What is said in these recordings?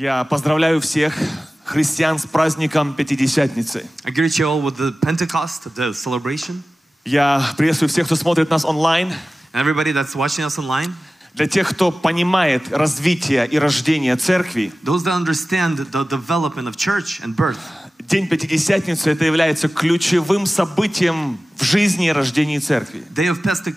Я поздравляю всех христиан с праздником Пятидесятницы. I greet you all with the Pentecost, the celebration. Я приветствую всех, кто смотрит нас онлайн. And everybody that's watching us online, Для тех, кто понимает развитие и рождение церкви, those that understand the development of church and birth, День Пятидесятницы это является ключевым событием в жизни и рождении церкви. Day of Pente-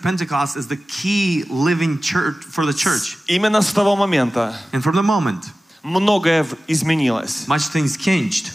Pentecost is the key living church for the church. Именно с того момента And from the moment, многое изменилось. much things changed.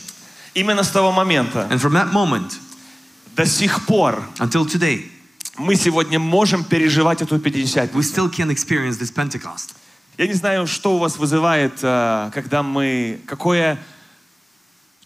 Именно с того момента And from that moment до сих пор until today, мы сегодня можем переживать эту we Пятидесятницу. still can experience this Pentecost. Я не знаю, что у вас вызывает, э, когда мы... Какое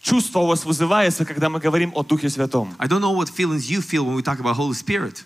чувство у вас вызывается, когда мы говорим о Духе Святом. I don't know what feelings you feel when we talk about Holy Spirit.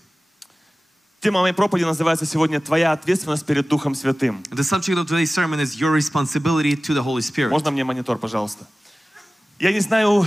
Тема моей проповеди называется сегодня «Твоя ответственность перед Духом Святым». The subject of today's sermon is your responsibility to the Holy Spirit. Можно мне монитор, пожалуйста? Я не знаю,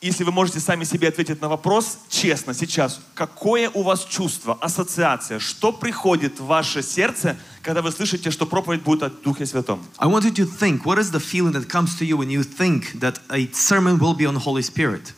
если вы можете сами себе ответить на вопрос, честно, сейчас, какое у вас чувство, ассоциация, что приходит в ваше сердце, когда вы слышите, что проповедь будет о Духе Святом? I want you to think what is the feeling that comes to you when you think that a sermon will be on the Holy Spirit?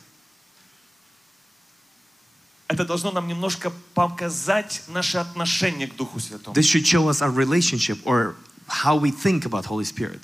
Это должно нам немножко показать наше отношение к Духу Святому. This should show us our relationship or how we think about Holy Spirit.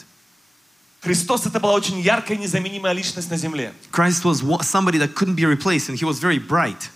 Христос это была очень яркая, незаменимая личность на земле. Christ was somebody that couldn't be replaced and he was very bright.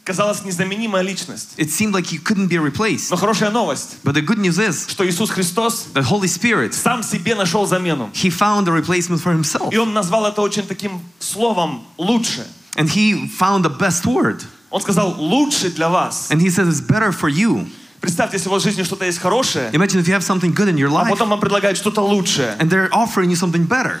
Казалось, незаменимая личность. It seemed like he couldn't be replaced. Но хорошая новость, But the good news is что Иисус Христос that Holy Spirit, сам себе нашел замену. he found a replacement for himself. И Он назвал это очень таким словом «лучше». And he found the best word. Он сказал «лучше для вас». And he says it's better for you. Представьте, если у вас в жизни что-то есть хорошее, Imagine if you have something good in your а life потом вам предлагают что-то лучшее. and they're offering you something better.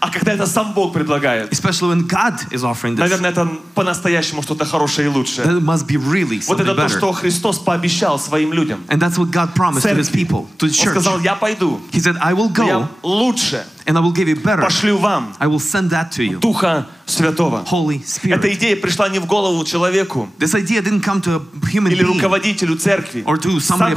А когда это сам Бог предлагает, Especially when God is offering this. наверное, это по-настоящему что-то хорошее и лучшее. That must be really Вот something это то, better. что Христос пообещал своим людям. And that's what God promised to his people, to the Он church. сказал, я пойду, He said, I will я go лучше and I will give you better. пошлю вам I will send that to you. Духа Святого. Holy Эта Spirit. идея пришла не в голову человеку This idea didn't come to a human или руководителю церкви. or to somebody, Сам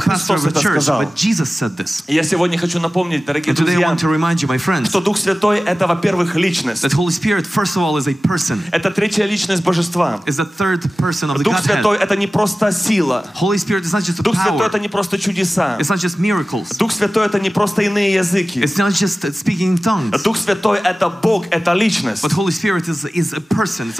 Христос это church, сказал. but Jesus said this. Я сегодня хочу напомнить, дорогие And today I друзья, want to remind you, my friends, что Дух Святой — это, во-первых, личность. that Holy Spirit, first of all, is a person, Это третья личность Божества. is the third person of the Дух Godhead. Святой — это не просто сила. Holy Spirit is not just a Дух Святой — это не просто чудеса. It's not just miracles. Дух Святой — это не просто иные языки. It's not just speaking tongues. Дух Святой — это Бог, это личность. But Holy Spirit is, is a person. It's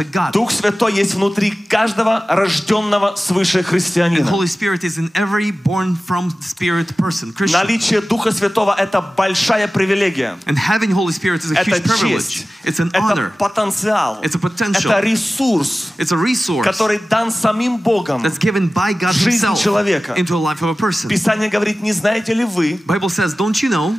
a God. Дух Святой есть внутри каждого рожденного свыше And христианина. Holy Spirit is in every born from Spirit person, Christian. Наличие Духа Святого — это большая привилегия. And having Holy Spirit is a Это huge privilege. честь. It's an Это honor. потенциал. It's a potential. Это ресурс, It's a resource который дан самим Богом. that's given by God жизнь человека. into a life of a person. Писание говорит, не знаете ли вы, Bible says, don't you know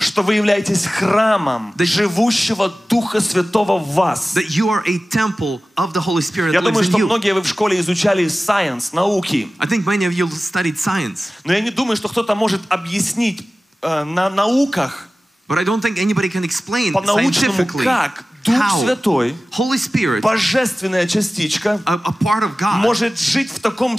что вы являетесь храмом Да- живущего Духа Святого в вас? that you are a temple of the Holy Spirit Я думаю, что многие вы в школе изучали science, науки. I think many of you studied science, Но я не думаю, что кто-то может объяснить э, на науках but I don't think anybody can explain по-научному, scientifically как Дух how Святой, Holy Spirit, божественная частичка, a, a part of God, может жить в таком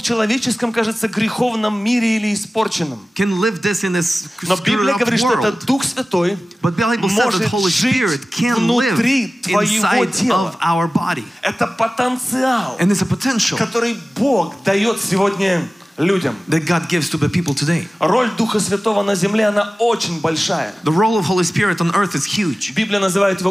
человеческом, кажется, греховном мире или испорченном. can live this in this Но Библия говорит, что этот Дух Святой But Bible that может Holy Spirit can live внутри твоего тела. of our body. Это потенциал, And it's a potential который Бог дает сегодня людям. that God gives to the people today. Роль Духа Святого на земле, она очень большая. The role of Holy Spirit on earth is huge. Библия называет его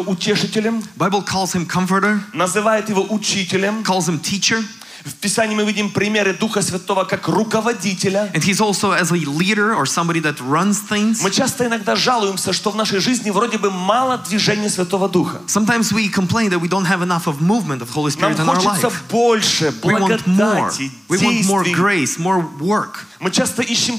утешителем, Bible calls him comforter, называет его учителем. calls him teacher, В Писании мы видим примеры Духа Святого как руководителя. and he's also as a leader or somebody that runs things. Мы часто иногда жалуемся, что в нашей жизни вроде бы мало движения Святого Духа. Sometimes we complain that we don't have enough of movement of Holy Нам Spirit in our хочется life. больше We want more. благодати, We want more grace, more work. Мы часто ищем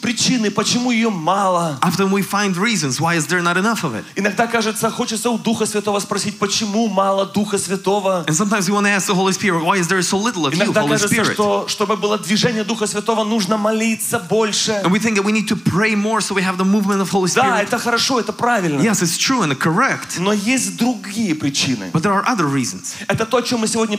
причины, почему ее мало. Often we find reasons why is there not enough of it. Иногда, кажется, хочется у Духа Святого спросить, почему мало Духа Святого. And sometimes we want to ask the Holy Spirit, why is there so little of you, Иногда Holy Holy кажется, Spirit. что чтобы было движение Духа Святого, нужно молиться больше. And we think that we need to pray more so we have the movement of Holy Да, Spirit. это хорошо, это правильно. Yes, it's true and correct. Но есть другие причины. But there are other reasons. Это то, о чем мы сегодня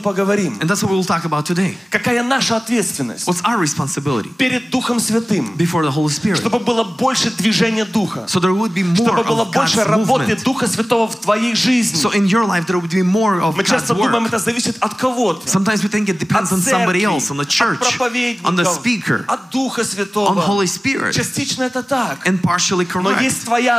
поговорим. And that's what we will talk about today. Какая наша ответственность What's our responsibility перед Духом Святым? before the Holy Spirit? Чтобы было больше движения Духа. So there would be more Чтобы было of God's больше работы movement. Духа Святого в твоей жизни. So in your life there would be more of Мы God's часто думаем, work. это зависит от кого-то. Sometimes we think it depends От on somebody церкви, else, on the от church, on the проповедников, speaker, от Духа on Святого. Holy Spirit, Частично это так. and partially Но correct. есть твоя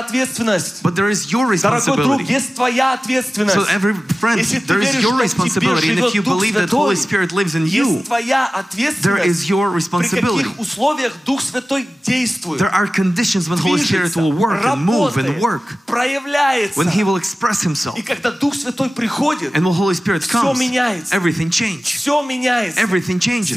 ответственность. But there is your Дорогой друг, responsibility. есть твоя ответственность. So every friend, Если ты there is веришь, your что в тебе responsibility, and if живет you Дух believe that Holy Святой, Spirit lives in you, есть твоя there ответственность. is your При responsibility. каких условиях Дух Святой действует. There are conditions when Holy Spirit движется, will work and move and работает, work, проявляется. when He will express Himself. И когда Дух Святой приходит, And when Holy Spirit Всё comes, меняется. everything changes. все меняется. Everything changes.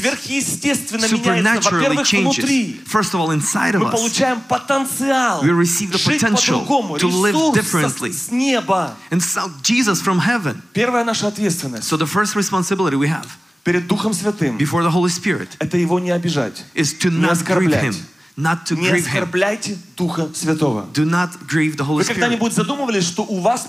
Сверхъестественно меняется. Supernaturally Во-первых, changes. внутри. First of all, inside of Мы us, получаем потенциал We receive the жить potential по-другому, to live ресурс differently. со- с неба. and so Jesus from heaven. Первая наша ответственность So the first responsibility we have перед Духом Святым before the Holy Spirit – это Его не обижать. is to Не not grieve оскорблять. Him, not to Не grieve Him. оскорбляйте Духа Святого. Do not grieve the Holy Вы Spirit. когда-нибудь задумывались, что у вас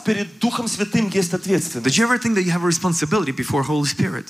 перед Духом Святым есть Did ответственность? you ever think that you have a responsibility before Holy Spirit?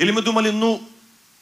Или мы думали, ну,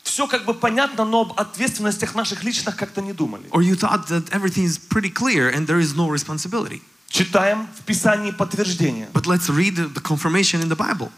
все как бы понятно, но об ответственностях наших личных как-то не думали. Or you thought that everything is pretty clear and there is no responsibility? Читаем в Писании подтверждение. But let's read the, confirmation in the Bible.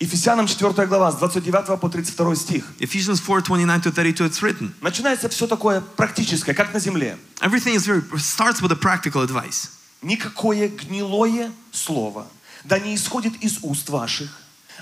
Ефесянам 4 глава, с 29 по 32 стих. Ephesians 4 29 to 32, it's written. Начинается все такое практическое, как на земле. Everything is very, starts with a practical advice. Никакое гнилое слово да не исходит из уст ваших,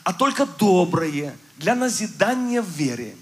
а только доброе для назидания в вере,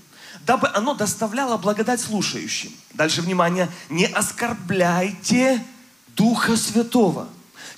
дабы оно доставляло благодать слушающим. Дальше внимание. Не оскорбляйте Духа Святого,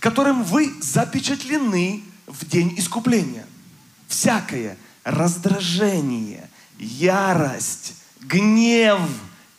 которым вы запечатлены в день искупления. Всякое раздражение, ярость, гнев,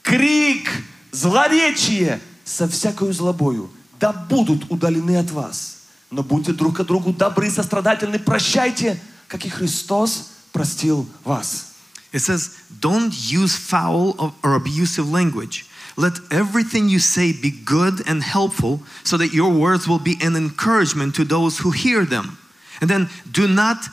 крик, злоречие со всякою злобою да будут удалены от вас. Но будьте друг к другу добры, сострадательны, прощайте, как и Христос простил вас. It says, Don't use foul of- or abusive language. Let everything you say be good and helpful, so that your words will be an encouragement to those who hear them. And then do not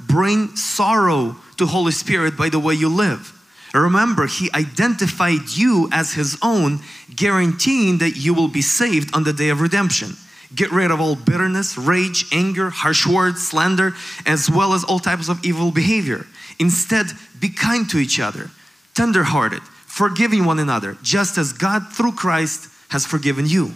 bring sorrow to Holy Spirit by the way you live. Remember, He identified you as His own, guaranteeing that you will be saved on the day of redemption. Get rid of all bitterness, rage, anger, harsh words, slander, as well as all types of evil behavior. Instead, be kind to each other, tenderhearted, forgiving one another, just as God through Christ has forgiven you.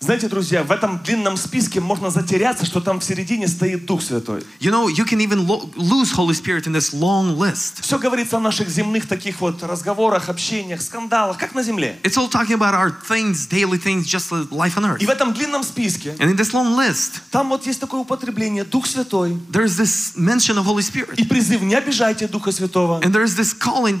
Знаете, друзья, в этом длинном списке можно затеряться, что там в середине стоит Дух Святой. You know, you can even lo- lose Holy Spirit in this long list. Все говорится о наших земных таких вот разговорах, общениях, скандалах, как на земле. It's all talking about our things, daily things, just life on earth. И в этом длинном списке And in this long list, там вот есть такое употребление Дух Святой there's this mention of Holy Spirit. и призыв «Не обижайте Духа Святого». And there's this calling,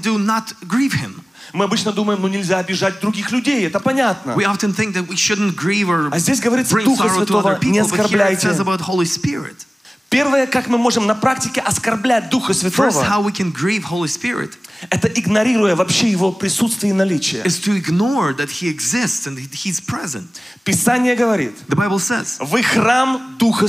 do not grieve Him. Мы обычно думаем, ну нельзя обижать других людей, это понятно. We often think that we shouldn't grieve or А здесь говорится Духа Святого не people, but here it оскорбляйте. says about Holy Spirit. Первое, как мы можем на практике оскорблять Духа First, Святого, how we can grieve Holy Spirit это игнорируя вообще Его присутствие и наличие. is to ignore that He exists and He's present. Писание говорит, The Bible says, вы храм Духа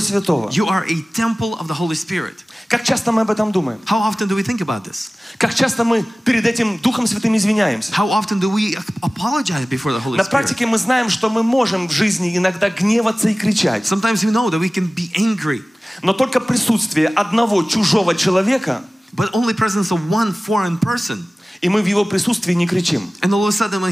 Святого. You are a temple of the Holy Spirit. Как часто мы об этом думаем? How often do we think about this? Как часто мы перед этим Духом Святым извиняемся? How often do we apologize before the Holy На Spirit? практике мы знаем, что мы можем в жизни иногда гневаться и кричать. Sometimes we know that we can be angry, Но только присутствие одного чужого человека, but only presence of one foreign person. и мы в его присутствии не кричим. And all of a sudden, when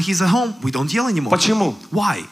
he's at home, we don't yell anymore. Почему? Why?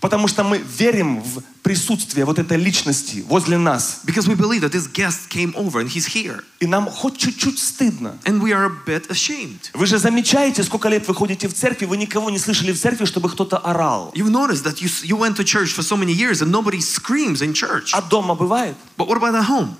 Потому что мы верим в присутствие вот этой личности возле нас. Because we believe that this guest came over and he's here. И нам хоть чуть-чуть стыдно. And we are a bit ashamed. Вы же замечаете, сколько лет вы ходите в церкви, вы никого не слышали в церкви, чтобы кто-то орал. You've noticed that you, you went to church for so many years and nobody screams in church. А дома бывает? But what about at home?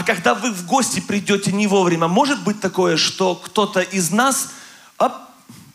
А когда вы в гости придете не вовремя, может быть такое, что кто-то из нас, оп,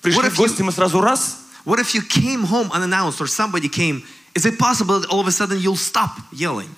пришли в гости, you- мы сразу раз, What if you came home unannounced or somebody came? Is it possible that all of a sudden you'll stop yelling?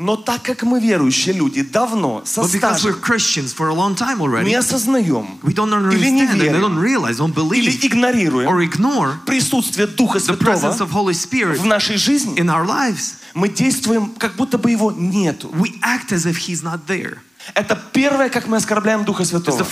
Но так как мы верующие люди давно, со But because we're стажем, Christians for a long time не осознаем we don't или не they don't верим, realize, don't или believe, игнорируем or ignore присутствие Духа the presence Святого of Holy Spirit в нашей жизни, in our lives. мы действуем, как будто бы его нету. We act as if He's not there. Это первое, как мы оскорбляем Духа the Святого.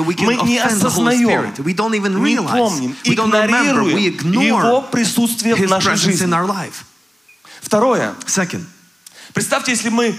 Мы не the осознаем. We don't even не realize. помним, We don't remember. We игнорируем Его присутствие в нашей жизни. Второе. Second, Представьте, если мы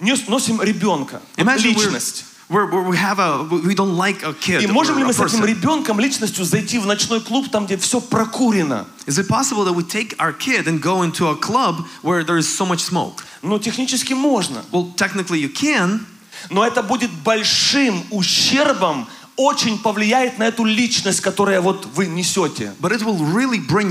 носим ребенка, imagine личность. we're, we're- we have a we don't like a kid И можем ли мы с этим ребенком, личностью, зайти в ночной клуб, там, где все прокурено? Is it possible that we take our kid and go into a club where there is so much smoke? Ну, технически можно. Well, technically you can, Но это будет большим ущербом, очень повлияет на эту личность, которую вот вы несете. but it will really bring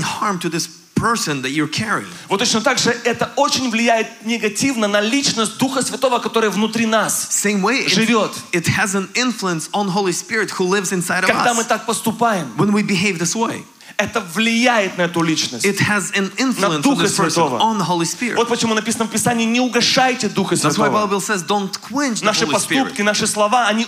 harm to this person that you're carrying. Вот точно так же это очень влияет негативно на личность Духа Святого, который внутри нас. Same way, Живет. it has an influence on Holy Spirit who lives inside of Когда мы us так поступаем, when we behave this way. это влияет на эту личность. It has an influence on Духа Святого. on the Holy Spirit. Вот почему написано в Писании, не угошайте Духа That's why Святого. Bible says, don't quench the Наши Holy Spirit. поступки, наши слова, они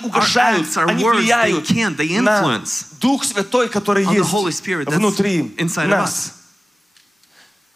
угошают, acts, our они words, влияют they can, they на influence Дух Святой, который on the есть Holy Spirit внутри inside of нас.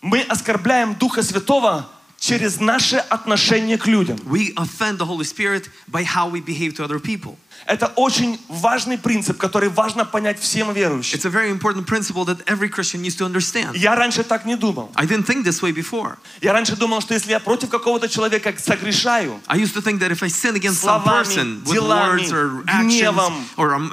Мы оскорбляем Духа Святого через наше отношение к людям. We offend the Holy Spirit by how we behave to other people. Это очень важный принцип, который важно понять всем верующим. It's a very important principle that every Christian needs to understand. Я раньше так не думал. I didn't think this way before. Я раньше думал, что если я против какого-то человека согрешаю, I used to think that if I sin against some Словами, person with делами, words or actions, гневом, or I'm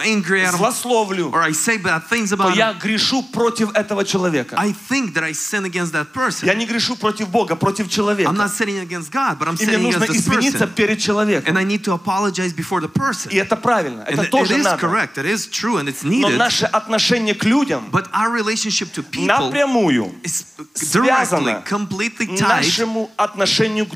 angry at злословлю, or I say bad things то about я him, грешу против этого человека. I think that I sin against that person. Я не грешу против Бога, против I'm человека. not sinning against God, but I'm И мне sinning нужно against this извиниться person. перед человеком. And I need to apologize before the person. И это правильно, And это it тоже is надо. correct, it is true, and it's Но наше отношение к людям But our relationship to people напрямую is связано directly, completely tied нашему отношению к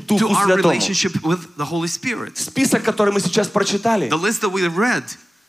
to Духу our Святому. relationship with the Holy Spirit. Список, который мы сейчас прочитали, The list that we read,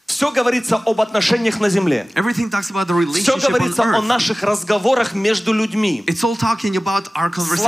все говорится об отношениях на земле. Все говорится о наших разговорах между людьми.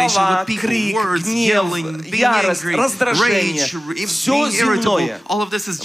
Слова, крик, words, гнев, yelling, ярость, angry, раздражение. rage, Все земное.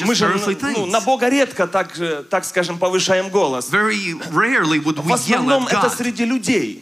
Мы же ну, на Бога редко, так, так скажем, повышаем голос. В основном это среди людей.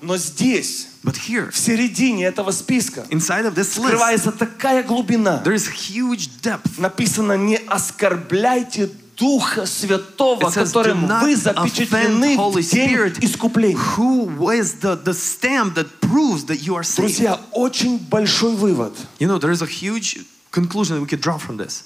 Но здесь, But here, в середине этого списка, inside of this list, скрывается такая глубина. there is huge depth. Написано, не оскорбляйте Духа Святого, It says, которым "Do not вы запечатлены Holy в день Spirit, искупления. Who is the, the stamp that proves that you are saved? Друзья, очень большой вывод, You know, there is a huge conclusion that we could draw from this.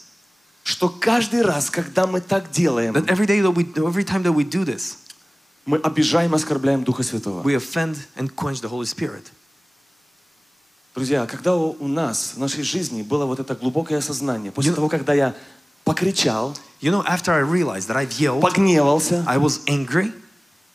что каждый раз, когда мы так делаем, That every day that we, every time that we do this, мы обижаем, оскорбляем Духа Святого. we offend and quench the Holy Spirit. Друзья, когда у нас в нашей жизни было вот это глубокое осознание, после You- того, когда я покричал, You know, after I realized that I've yelled, погневался, I was angry,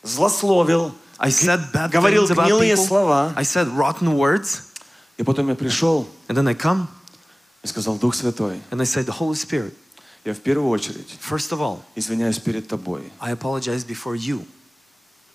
злословил, I said bad говорил things about гнилые people, слова, I said rotten words, и потом я пришел and then I come и сказал, Дух Святой, and I said, the Holy Spirit, я в первую очередь first of all, извиняюсь перед тобой. I apologize before you.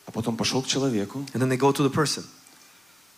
А потом пошел к человеку. And then I go to the person.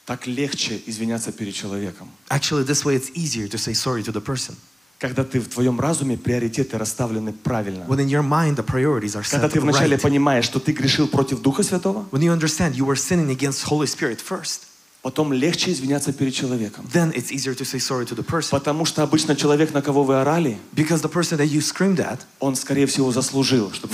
Так легче извиняться перед человеком. Actually, this way it's easier to say sorry to the person. Когда ты в твоем разуме приоритеты расставлены правильно. When in your mind the priorities are Когда set ты вначале right. понимаешь, что ты грешил против Духа Святого, When you understand you were sinning against Holy Spirit first, потом легче извиняться перед человеком. then it's easier to say sorry to the person. Потому что обычно человек, на кого вы орали, Because the person that you screamed at, он, скорее всего, заслужил, чтобы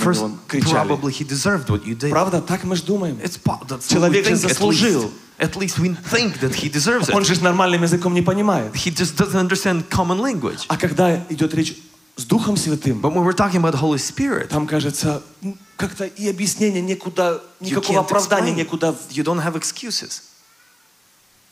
first, него кричали. probably he deserved what you did. Правда? Так мы же думаем. It's that's Человек же заслужил. least. At least we think that he deserves Он it. же нормальным языком не понимает. He just doesn't understand common language. А когда идет речь с Духом Святым, But when we're talking about the Holy Spirit, там, кажется, как-то и объяснения некуда, никакого оправдания explain. некуда. You don't have excuses.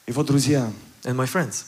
И вот, друзья, And my friends,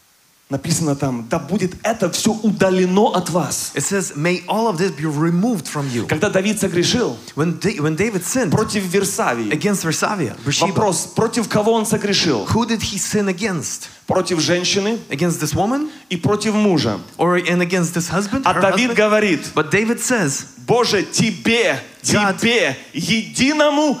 написано там, да будет это все удалено от вас. it says, may all of this be removed from you. Когда Давид согрешил When, when David sinned против Версавии, against Versavia, Bathsheba, вопрос, против кого он согрешил? who did he sin against? Против женщины Against this woman и против мужа. or and against this husband? А Давид husband? говорит, But David says, Боже, Тебе, God. Тебе, единому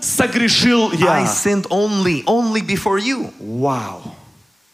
согрешил I я. sinned only, only before you. Вау.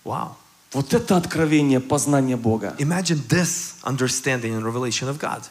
Wow. Вот это откровение познания Бога. Imagine this understanding and revelation of God.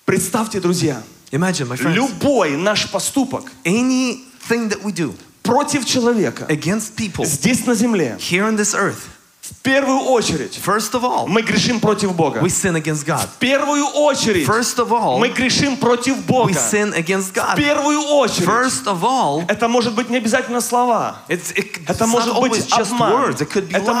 Представьте, друзья, Imagine, my friends, любой наш поступок anything that we do против человека against people здесь на земле, here on this earth, в первую очередь, first of all, мы грешим против Бога. we sin against God. В первую очередь, First of all, мы грешим против we Бога. sin against В God. первую очередь. First of all, Это может быть не обязательно слова. it's, it, it's Это not может быть обман. words. It could be Это lie.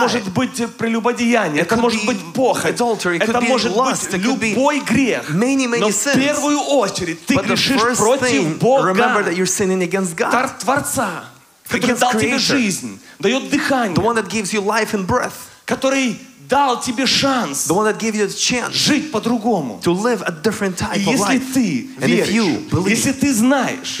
может быть прелюбодеяние. It Это может быть похоть. adultery. It Это может lust. быть любой грех. many, many Но в sins. первую очередь ты But грешишь против Бога. remember that you're sinning against God, Творца, который дал тебе жизнь, дает the дыхание, one that gives you life and breath, который дал тебе шанс the one that gave you the chance жить по-другому. to live a different И type of если life. ты And if you веришь, believe, если ты знаешь,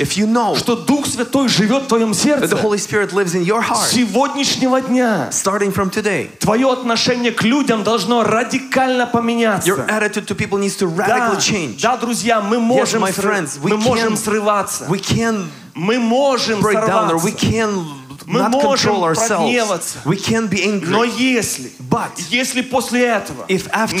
if you know что Дух Святой живет в твоем that сердце, the Holy Spirit lives in your с heart, сегодняшнего дня starting from today, твое отношение к людям должно радикально your поменяться. attitude to people needs to Да, radically change. да, друзья, мы можем, my сры- friends, we мы можем can- срываться, We can мы можем break down or we сорваться. can Мы not можем control ourselves. прогневаться. We can be Но angry. если, But если после этого if after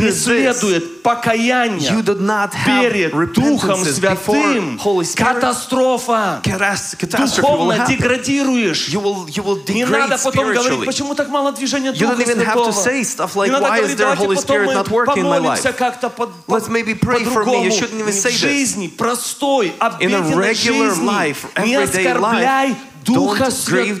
не this следует покаяние you did not have перед Духом repentances before Святым, Holy Spirit, катастрофа, catas- catastrophe will духовно happen. деградируешь. You will, you will Не degrade надо потом говорить, spiritually. почему так мало движения You Духа don't even have to Святого. say stuff like, Не надо why is говорить, there давайте Holy потом Spirit мы not working in my помолимся life? как-то под, Let's maybe pray for me. You по-другому. shouldn't even say В this. жизни простой, In a обыденной regular жизни life, не everyday оскорбляй life, Духа don't grieve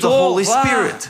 the Holy Святого. Spirit.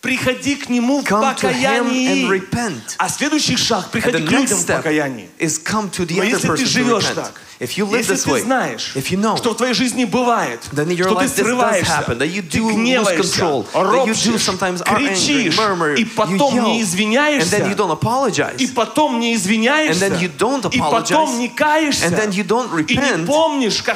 Приходи к Нему в Come to Him and покаянии. repent. А следующий шаг, And приходи the к next людям в step покаянии. is come to the Но other если ты person to живешь repent. так, If you live если this ты way, знаешь, if you know что в твоей жизни бывает, Then in your что ты life срываешься, happen, that you ты do гневаешься, control, that you do ропщешь, sometimes are angry, кричишь, murmur, и you потом не yell, and then you извиняешься, don't apologize, и потом не извиняешься, And then you don't и потом не каешься, and then you don't и не repent, помнишь, and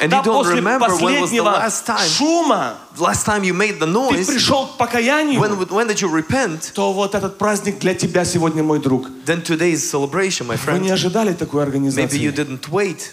когда you don't после remember when was the последнего last time шума last time you made the ты noise, пришел к покаянию, when, when did you repent, то вот этот праздник для тебя сегодня, мой друг. then today's celebration, my Вы не friend. ожидали такой Maybe you организации. didn't wait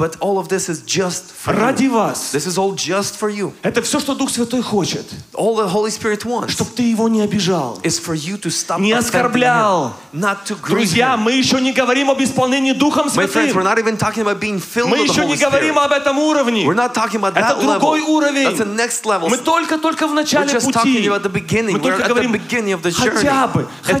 But all of this is just for Ради you. вас. This is all just for you. Это все, что Дух Святой хочет. All the Holy Spirit wants Чтобы ты его не обижал. is for you to stop Не offending оскорблял. him, not to grieve Друзья, him. мы еще не говорим об исполнении Духом My friends, we're Святым. not even talking about being filled Мы with the еще Holy не говорим Spirit. об этом уровне. We're not talking about Это that level. другой уровень. That's the next level. Мы только-только в We're начале just пути. talking about the beginning. Мы We're только at the говорим, beginning of the journey. хотя бы, At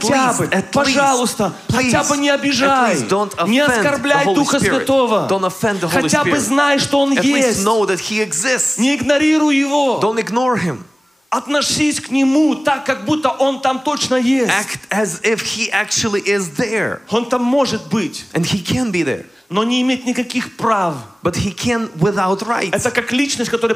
хотя least, бы, at least, пожалуйста, please, хотя бы не at обижай, least don't не offend the оскорбляй Holy Духа Spirit. Святого. Don't offend the Holy Хотя бы знай, что Он At least есть. know that He exists. Не игнорируй Его. Don't ignore Him. Относись к Нему так, как будто Он там точно есть. Act as if He actually is there. Он там может быть, And He can be there. Но не иметь никаких прав. But He can without rights. Это как личность, которая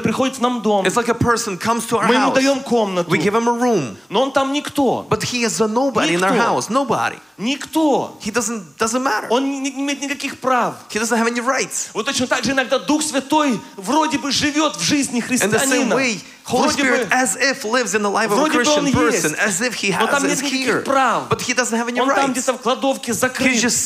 приходит в нам дом. It's like a person comes to our Мы ему house. даем комнату, We give him a room. но он там никто. But he is a nobody in our Никто. house. Nobody. Никто. He doesn't doesn't matter. Он не имеет никаких прав. He doesn't have any rights. Вот точно так же иногда Дух Святой вроде бы живет в жизни In the same христианина. way, Holy Вроде Spirit бы as if lives in the life of a Christian он person, есть, as if he но has там нет никаких here. прав. But he doesn't have any он там rights. где-то в кладовке He's закрыт. just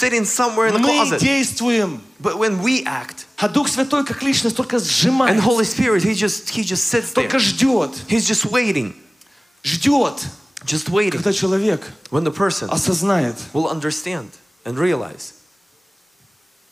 sitting somewhere in the Мы closet. действуем. But when we act, А Дух Святой как личность только and сжимает, Holy Spirit, he just he just sits there. только ждет, He's just waiting, ждет, just waiting. когда человек When the person осознает. will understand and realize.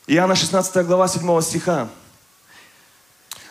Иоанна 16 глава 7 стиха.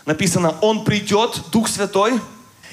Написано, Он придет, Дух Святой,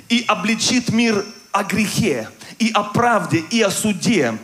и обличит мир о грехе, и о правде, и о суде,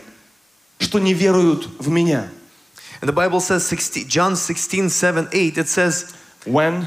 что не веруют в Меня. And the Bible says 16, John 16, 7, 8, it says, When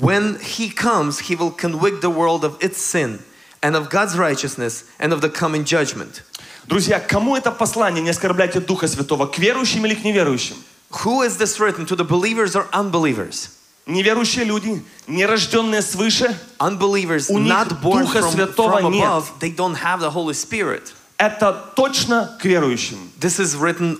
When he comes, he will convict the world of its sin and of God's righteousness and of the coming judgment. Друзья, кому это послание «Не оскорбляйте Духа Святого»? К верующим или к неверующим? Who is this written to the believers or unbelievers? Неверующие люди, нерожденные свыше, Unbelievers, У них not born Духа from, Святого from нет. above, they don't have the Holy Spirit. Это точно к верующим. This is written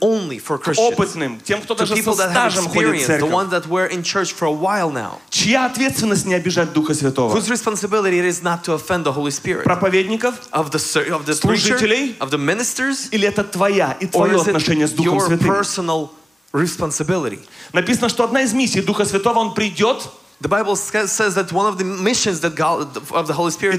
only for Christians. опытным, тем, кто даже со стажем ходит в experience, the церковь. ones that were in church for a while now. Чья ответственность не обижать Духа Святого? Whose responsibility it is not to offend the Holy Spirit? Проповедников? Of the, of the? Служителей? Of the ministers? Или это твоя и твое is отношение с Духом your Святым? personal responsibility. Написано, что одна из миссий Духа Святого, Он придет, The Bible sa- says that one of the missions that God, of the Holy и Spirit is,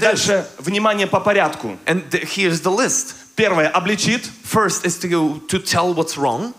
дальше, внимание по порядку. and th- here's the list. Первое, обличит, First is to to tell what's wrong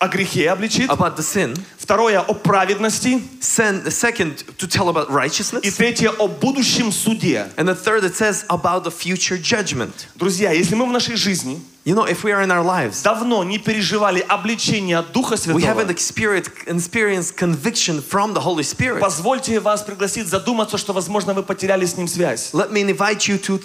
о грехе обличит. about the sin. Второе, о праведности. Sen- second, to tell about И righteousness. третье, о будущем суде. And the third, it says about the future judgment. Друзья, если мы в нашей жизни You know, if we are in our lives, давно не переживали обличение от Духа we haven't Святого, experienced, experienced conviction from the Holy Spirit. позвольте вас пригласить задуматься, что, возможно, вы потеряли с Ним связь. Let me invite you to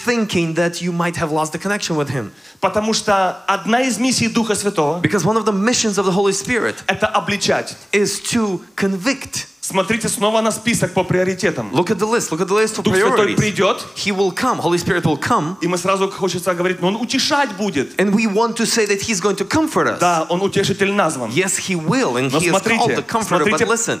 thinking that you might have lost the connection with Him. Потому что одна из миссий Духа Святого Because one of the missions of the Holy Spirit – это обличать. is to convict. Смотрите снова на список по приоритетам. Look at the list. Look at the list of Дух Святой priorities. придет, He will come. Holy Spirit will come. и мы сразу хочется говорить, но Он утешать будет. And we want to say that He's going to comfort us. Да, Он утешитель назван. Yes, He will. And Но He is called смотрите, the comforter. But смотрите listen.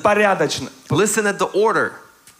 порядочно. Listen at the order.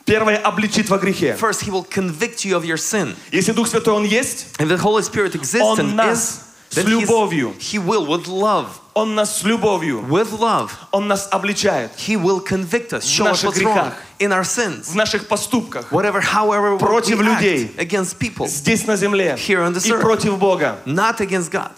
Первое – обличит во грехе. First, He will convict you of your sin. Если Дух Святой Он есть, If the Holy Spirit exists Он and нас is, с then he's- любовью. He will, with love, Он нас с любовью, with love, Он нас обличает He will convict us, show us наших what's wrong грехах. in our sins. в наших поступках, Whatever, however we Против act людей. against people, здесь на земле Here on this и earth. против Бога. not against God.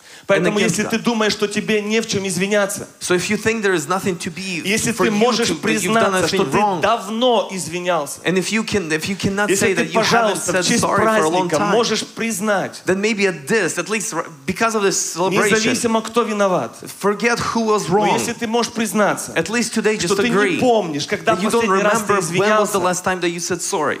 Поэтому если ты думаешь, что тебе не в чем извиняться, So if you think there is nothing to be если ты можешь to, признаться, что ты давно извинялся, and if you can, if you cannot если say ты, that you haven't пожалуйста, said в честь sorry for a long праздника time, можешь признать, then maybe at this, at least because of this celebration, независимо кто виноват, forget who was но wrong. если ты можешь признаться, At least today, что just ты не agree помнишь, когда that you don't последний раз ты remember when was the извинялся, last time that you said sorry.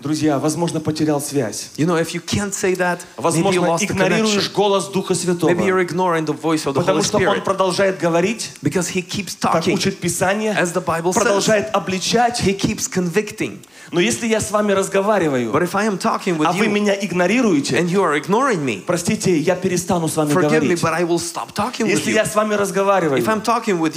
друзья, возможно, потерял связь. You know, if you can't say that, maybe you Возможно, lost the connection. игнорируешь голос Духа Maybe you're Святого. Ignoring the voice of the Потому Holy что Он Spirit продолжает говорить, because He keeps как talking, учит Писание, as the Bible says. продолжает обличать. He keeps convicting. Но если я с вами разговариваю, But if I am talking with а вы you меня игнорируете, and you are ignoring me, простите, я перестану с вами forgive me, говорить. but I will stop talking with Если you. я с вами разговариваю, If I'm talking with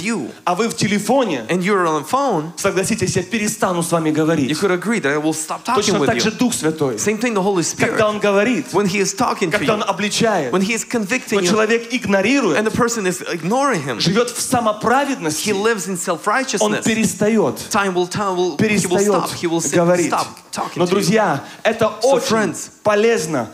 you а вы в телефоне, and you're on the phone, согласитесь, я перестану с вами you говорить. could agree that I will stop talking Точно with так же you. Дух Святой. Same thing the Holy Spirit. Когда Он говорит, When He is talking to когда Он you, обличает, when He is но convicting you, человек and игнорирует, the person is ignoring Him, живет в he самоправедности, lives in он self-righteousness. перестает Time will tell, will, he will перестает stop. He will говорить. stop talking Но, друзья, это So, очень friends, полезно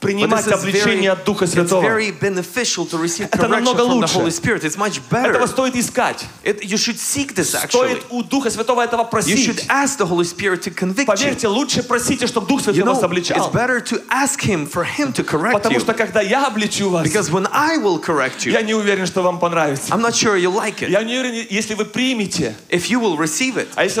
принимать обличение от Духа Святого. Это намного лучше. Этого стоит искать. It, you should seek this actually. Стоит у Духа Святого этого You should просить. ask the Holy Spirit to convict you. Поверьте, лучше просите, чтобы Дух You Святой вас know, it's обличал. better to ask Him for Him to correct Потому you. что когда я обличу вас, Because when I will correct you, я не уверен, что вам понравится. I'm not sure you like it. Я не уверен, если вы примете. If you will receive it. А если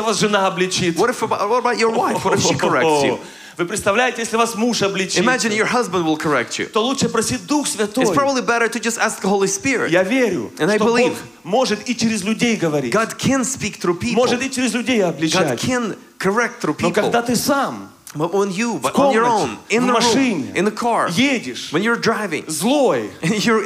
вас жена обличит? What, if about, what about your wife? What if she corrects you? Вы представляете, если вас муж обличит, Imagine your husband will correct you. то лучше просить Дух Святой. It's probably better to just ask the Holy Spirit. Я верю, And I что Бог believe. может и через людей говорить. God can speak through people. Может и через людей God обличать. can correct through Но people. когда ты сам But when you, в but on your комнате, own, in в the room, машине, in the car, едешь, when you're driving, злой, and you're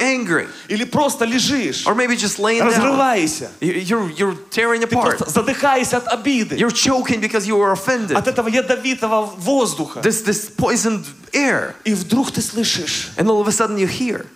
angry, или просто лежишь, or maybe just laying down, разрывайся, you- you're, you're tearing ты apart. просто задыхаешься от обиды, You're choking because you were offended. от этого ядовитого воздуха. This, this poisoned air. И вдруг ты слышишь, And all of a sudden you hear,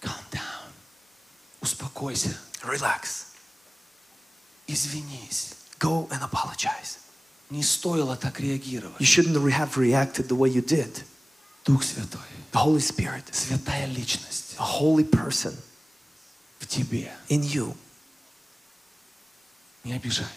calm down, успокойся, relax, извинись. go and apologize. Не стоило так реагировать. You shouldn't have reacted the way you did. Дух Святой, The Holy Spirit, святая личность a holy person в тебе. in you. Не обижай,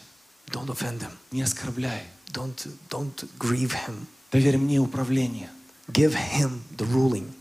Don't offend him. не оскорбляй. Don't, don't grieve him. Доверь мне управление. Give him the ruling.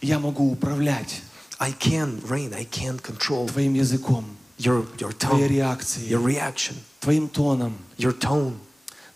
Я могу управлять I can reign, I can control твоим языком, your, your твоей tongue, реакцией, your reaction, твоим тоном. your tone.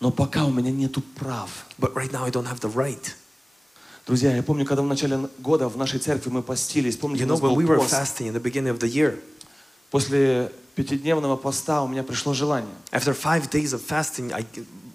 Но пока у меня нету прав. But right now I don't have the right. Друзья, я помню, когда в начале года в нашей церкви мы постились, помните, You know, when we were пост. fasting in the beginning of the year, После пятидневного поста у меня пришло желание. after five days of fasting, I,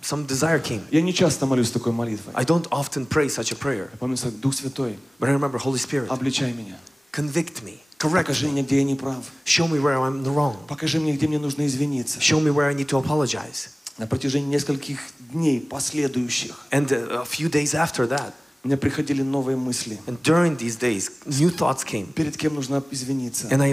some desire came. Я не часто молюсь такой молитвой. I don't often pray such a prayer, Я помню, Дух Святой, but I remember, Holy Spirit, обличай меня. convict me, correct Покажи мне, где я не прав. show me where I'm wrong, Покажи мне, где мне нужно извиниться. show me where I need to apologize. На протяжении нескольких дней последующих And uh, a few days after that, мне приходили новые мысли. And during these days, new thoughts came. Перед кем нужно извиниться. And I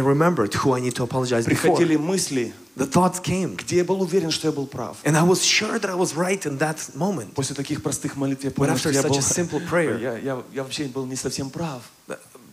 remembered who I need to apologize before. Приходили мысли, The thoughts came. где я был уверен, что я был прав. And I was sure that I was right in that moment. После таких простых молитв я But понял, after что я был... a simple prayer, Я, я, я вообще был не совсем прав.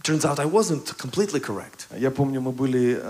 turns out I wasn't completely correct. Я помню, мы были...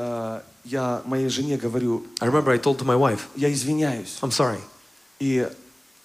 э, я моей жене говорю, I remember I told to my wife, я извиняюсь. I'm sorry. И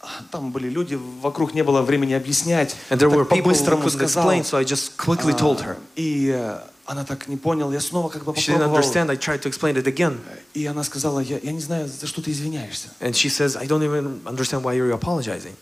а, там были люди, вокруг не было времени объяснять. And there were people who couldn't сказал. explain, so I just quickly told her. А, И э, она так не поняла. Я снова как бы She didn't попробовал. understand. I tried to explain it again. И она сказала, я, я не знаю, за что ты извиняешься. And she says, I don't even understand why you're apologizing.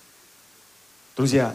Друзья,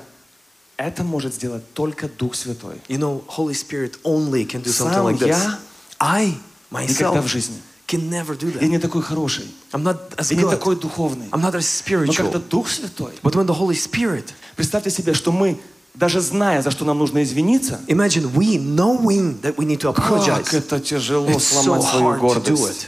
это может сделать только Дух Святой. You know, Holy Spirit only can do something Сам like this. я I, Никогда в жизни. can never do Я that. не такой хороший. I'm not as Я не good. такой духовный. I'm not as Но когда spiritual. Дух Святой, But when the Holy Spirit, представьте себе, что мы, даже зная, за что нам нужно извиниться, imagine we knowing that we need to как apologize. это тяжело It's so сломать свою to do гордость.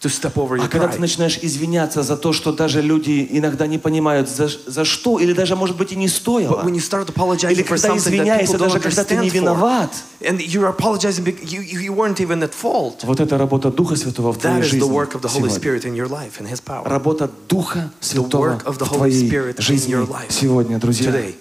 To step over А your когда ты начинаешь извиняться за то, что даже люди иногда не понимают, за, за что, или даже, может быть, и не стоило. when you start Или когда извиняешься, даже когда ты не виноват. you, you, you weren't even at fault. Вот это работа Духа Святого в твоей жизни сегодня. Работа Духа Святого в твоей жизни сегодня, друзья. Today.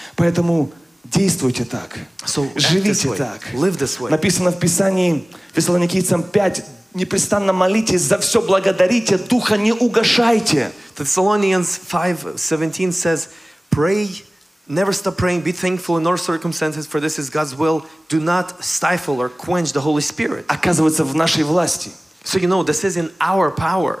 Поэтому действуйте так. So Живите так. Live this way. Написано в Писании, Фессалоникийцам 5, непрестанно молитесь, за все благодарите, Духа не угошайте. Thessalonians 5:17 says, "Pray, never stop praying, be thankful in all circumstances, for this is God's will. Do not stifle or quench the Holy Spirit." Оказывается, в нашей власти So you know, this is in our power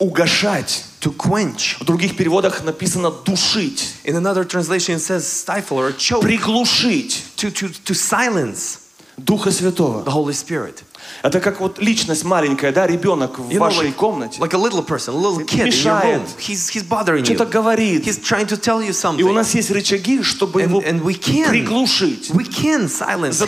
угошать. to quench. В других переводах написано душить, In another translation, it says stifle or choke, приглушить to, to, to silence Духа Святого. the Holy Spirit. Это как вот личность маленькая, да, ребенок в You know, вашей like, комнате. like a little person, a little kid in your Мешает. room. He's, he's bothering Что-то говорит. He's trying to tell you И у something. нас есть рычаги, чтобы And, его and we can, приглушить, we can silence him.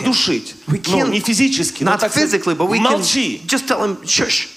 задушить. We Ну, can, не физически, но not так сказать, physically, but we молчи. can just tell him, shush.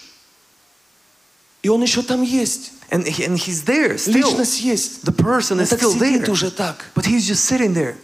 И он еще там есть. And, he- and he's there still. Личность есть. The person Он is так still there. уже так. But he's just sitting there.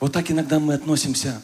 Вот так иногда мы относимся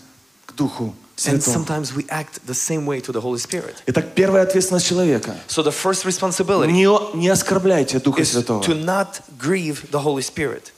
к Духу And sometimes we act the same way to the Holy Spirit. Итак, первая ответственность человека. So the first responsibility Не, не оскорбляйте Духа is Святого. to not grieve the Holy Spirit.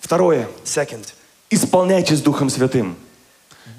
Второе. Second, Исполняйтесь Духом Святым.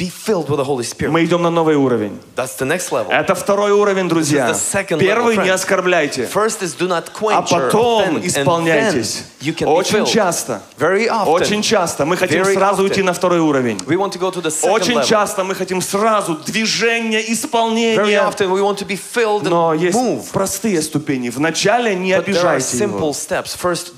Be filled with the Holy Spirit. Мы идем на новый уровень. That's the next level. Это второй уровень, друзья. Первый level, не оскорбляйте. First is do not А quench or потом исполняйтесь. you can Очень часто. Very often. Очень часто мы хотим Very сразу often. уйти на второй уровень. We want to go to the second Очень level. часто мы хотим сразу движение, Very исполнение. often we want to be filled Но and есть move. простые ступени. Вначале не But there are обижайте его. simple steps. First,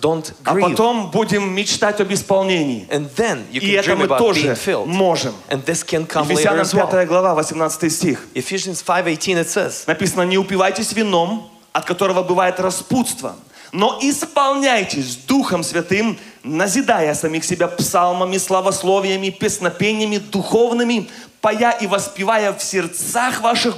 don't А grieve. потом будем мечтать об исполнении. And then you И can это dream мы тоже можем. And this can come later Ефесянам as well. 5 глава, 18 стих. Ephesians 5.18 it says, Написано, не упивайтесь вином, от которого бывает распутство, но исполняйтесь Духом Святым, назидая самих себя псалмами, славословиями, песнопениями духовными, поя и воспевая в сердцах ваших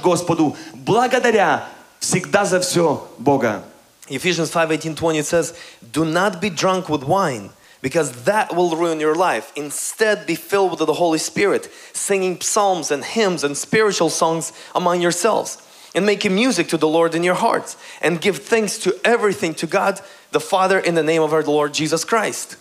Господу, благодаря всегда за все Бога. Ephesians 5.18, it says, Do not be drunk with wine, because that will ruin your life. Instead, be filled with the Holy Spirit, singing psalms and hymns and spiritual songs among yourselves, and making music to the Lord in your hearts, and give thanks to everything to God the Father in the name of our Lord Jesus Christ.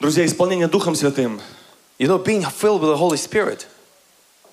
Друзья, исполнение Духом Святым You know, being filled with the Holy Spirit –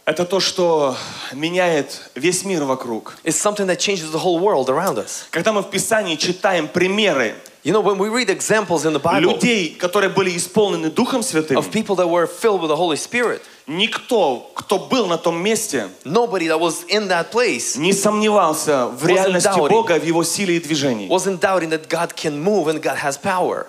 это то, что меняет весь мир вокруг. is something that changes the whole world around us. Когда мы в Писании читаем примеры You know, when we read examples in the Bible людей, которые были исполнены Духом Святым, of people that were filled with the Holy Spirit, никто, кто был на том месте, nobody that was in that place не сомневался в реальности doubting. Бога, в Его силе и движении. wasn't doubting that God can move and God has power.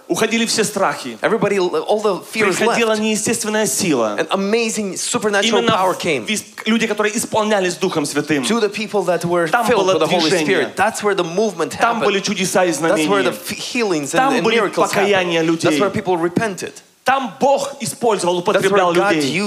Уходили все страхи. Everybody, all the fears Приходила left. неестественная сила. An amazing supernatural Именно power came люди, которые исполнялись Духом Святым. to the people that were Там filled было with the Holy движение. Spirit. That's where the movement Там были чудеса и That's where the знамения. Там and, были miracles покаяния happened. That's людей. where people repented. Там Бог использовал, употреблял людей.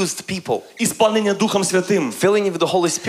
Исполнение Духом Святым.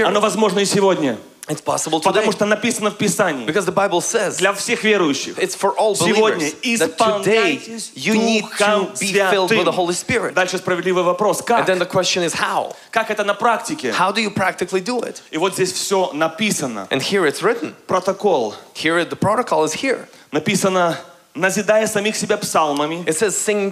Оно возможно и сегодня. It's possible today. Потому что написано в Писании Because the Bible says для всех верующих. it's for all Сегодня исполняйтесь you need Духом to be filled with the Holy Святым. Spirit. Дальше справедливый вопрос. And Как? then the question is how? Как это на практике? How do you practically do it? И вот здесь все написано. And here it's written. Протокол. Here the protocol is here. Написано, назидая самих себя псалмами, It says sing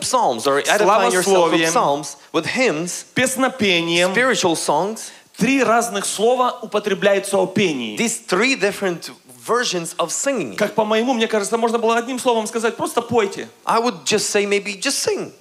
psalms or edifying yourself with Славословием. psalms, with hymns, песнопением. spiritual songs. Три разных слова употребляются о пении. These three different versions of singing. Как по моему, мне кажется, можно было одним словом сказать, просто пойте. I would just say maybe just sing.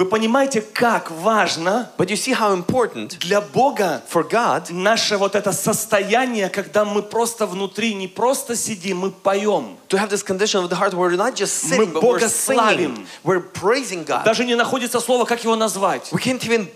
Вы понимаете, как важно But you see how important для Бога for God наше вот это состояние, когда мы просто внутри не просто сидим, мы поем. to have this condition of the heart where we're not just sitting, but Бога we're singing. славим. We're praising God. Даже не находится слово, как его назвать. We can't even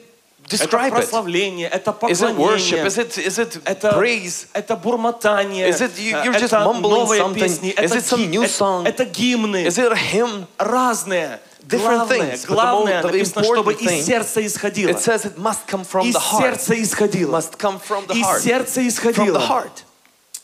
Это describe it. прославление, это Is it worship? поклонение, Is it, is it это, praise? это бурмотание, Is it you- э, you're just это mumbling новые something? песни, Is это, it some new это- song? это гимны, Is it a hymn? разные. Different Главное, things, but the главное mo- the написано, чтобы important из thing, сердца исходило. It says it must come from Из the heart. сердца исходило. Must come from the Из heart. сердца From the исходило. heart.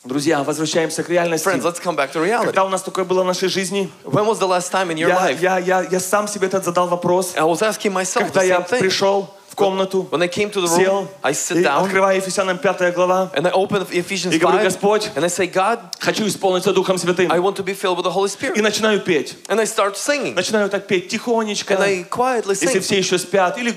Друзья, возвращаемся к реальности. Friends, let's come back to reality. Когда у нас такое было в нашей жизни, When was the last time in your я, life? я, я, я сам себе этот задал вопрос, I was asking myself когда the я same thing. пришел в комнату, When I came to the сел, room, I sit и down открываю Ефесянам 5 глава, and I open Ephesians И говорю, 5 «Господь, and I say, God, хочу исполниться Духом Святым. I want to be filled with the Holy И Spirit. начинаю петь. And I start singing. Начинаю так петь тихонечко, And I quietly если sing. все еще спят, или If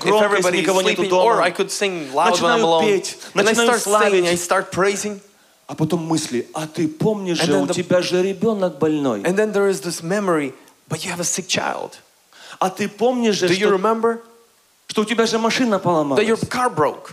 громко, если everybody is никого нету sleeping, or I дома. could sing loud when I'm Начинаю alone. петь, And I начинаю start singing, славить. I start praising. А потом мысли, а ты помнишь And же, then у the- тебя же ребенок больной. And then there is this memory, but you have a sick child. А ты помнишь же, Do you что, remember Что у тебя же машина that your поломалась. car broke?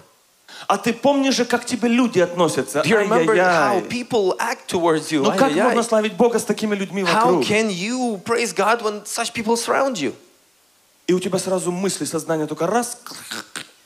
А ты помнишь же, как тебе люди относятся. Do you remember how people act towards you? Ну как можно славить Бога с такими людьми How вокруг? can you praise God when such people surround you? И у тебя сразу мысли, сознание только раз,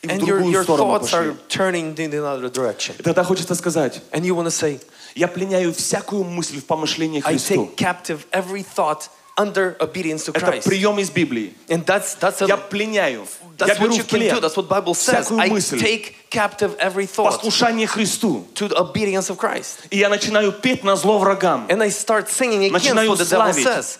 и в And your, другую your сторону thoughts пошли. are turning in another direction. И тогда хочется сказать, And you want to say, я пленяю всякую мысль в помышлении I Христу. take captive every thought under obedience to Это Christ. прием из Библии. And that's, that's, a, Я пленяю. Я that's беру what you в can do. плен That's what Bible says. всякую I мысль take captive every thought послушание Христу. to the obedience of Christ. И я начинаю петь на зло врагам. And I start singing against Начинаю what the devil says.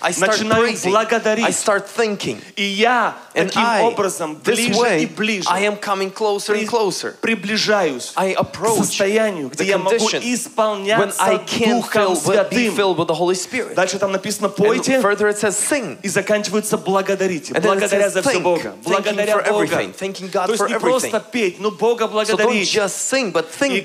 I start Начинаю praising. благодарить. I start thinking. И я And таким I, образом ближе и way, ближе I am coming closer and closer. приближаюсь I к approach состоянию, где я могу condition when исполняться I can Духом fill, be Святым. filled with the Holy Spirit. Дальше там написано And «пойте» further it says sing. и заканчивается «благодарите». Благодаря за все Бога. Благодаря Бога. То есть не просто петь, но Бога So don't благодарить. just sing, but И thank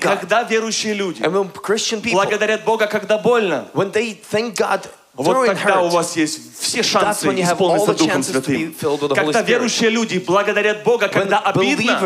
God. когда верующие люди And when Christian people, благодарят Бога, когда больно, when they thank God вот тогда у вас есть все шансы исполниться Духом Святым. Когда верующие люди благодарят Бога, когда обидно,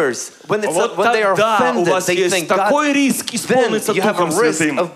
вот тогда у вас есть такой риск исполниться Духом Святым.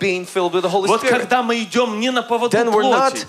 Вот когда мы идем не на поводу плоти,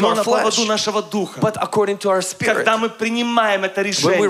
но на поводу нашего Духа. Когда мы принимаем это решение,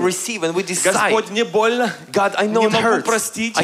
Господь, мне больно, не могу простить,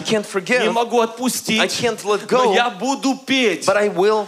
не могу отпустить, но я буду петь.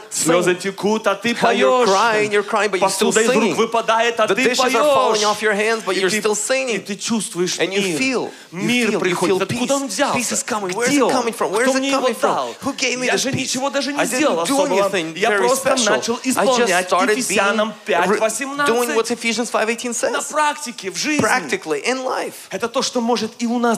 Слезы текут, а ты You're поешь. crying, you're crying, but you're still Посуда из рук singing. выпадает, а The ты dishes are falling поешь. off your hands, but И you're ты- still И singing. ты чувствуешь And you мир. you Мир feel, you приходит. feel Откуда он peace. взялся? Peace is coming. Where's Где it он? coming from? Where's Кто it мне его coming from? дал? Who gave me Я же ничего даже не сделал особого. Я просто начал исполнять Ефесянам re- doing what 5.18 Ephesians 5.18 на says. практике, в жизни. Practically, in life. Это то, что может и у нас,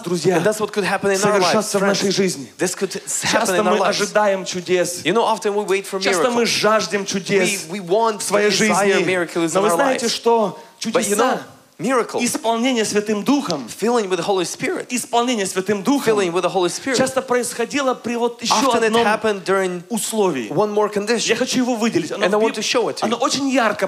друзья, And that's what could happen in our lives. совершаться в нашей жизни. This could happen Часто in our мы lives. ожидаем чудес. You know, often we wait for Часто мы жаждем чудес We, в своей to desire жизни. Но вы знаете, что чудеса, miracles, исполнение Святым Духом, filling with the Holy Spirit, исполнение Святым Духом filling with the Holy Spirit, часто происходило при вот еще often it одном happened during условии. one more Я condition. хочу его выделить. Оно, And I в want to show it to you. оно очень ярко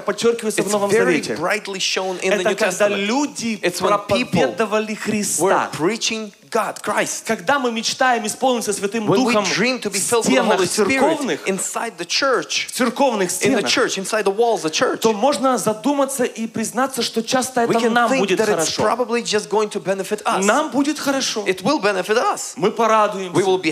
подчеркивается в It's Новом very Завете. brightly shown in the Это New когда Testament. люди It's проповедовали We're Христа. preaching God, Christ. Когда мы мечтаем исполниться Святым When we Духом dream to в be filled with the стенах Holy церковных, Spirit inside the church, в церковных in the стенах, church, inside the walls of the church, то можно задуматься и признаться, что часто we это can нам think будет that it's хорошо. probably just going to benefit us. Нам будет хорошо. It will benefit us. Мы порадуемся. We will be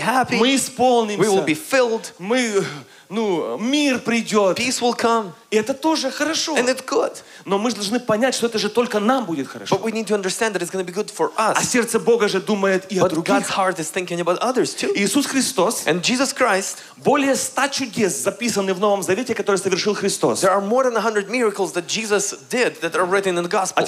happy. Мы We will исполнимся. be filled. Мы ну, мир придет. peace will come, И это тоже хорошо. and it's good. Но мы же должны понять, что это же только нам будет хорошо. But we need to understand that it's going to be good for А us. сердце Бога же думает и о But God's других. heart is thinking about others too. Иисус Христос, And Jesus Christ, более ста чудес записаны в Новом Завете, которые совершил Христос. there are more than 100 miracles that Jesus did that are written in the А Gospels.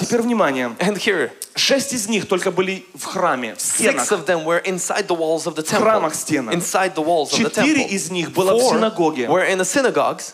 теперь внимание. And here, Шесть из них только были в храме, в стенах. six of them were inside the walls of the temple. храмах стенах. Inside the walls of the Четыре temple. из них было в Four синагоге. were in the synagogues,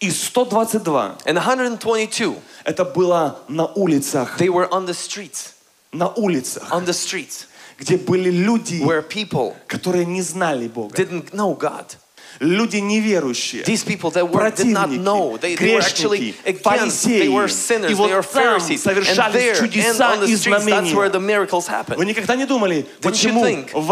И 122 and 122 это было на улицах. they were on the streets. На улицах, On the streets, где были люди, where people которые не знали Бога. didn't know God. Люди неверующие. These people that were, did not know, they, they were actually against, they were sinners, вот they were Pharisees. And there, and on the streets, that's where the miracles Вы happened. никогда не думали, почему в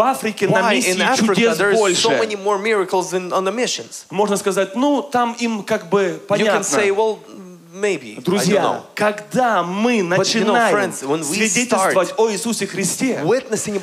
Африке на in миссии чудес is so больше? many more miracles than on the missions? Можно сказать, ну, там им как бы You can say, понятно. well, maybe. Друзья, когда мы you know, начинаем friends, свидетельствовать о Иисусе Христе,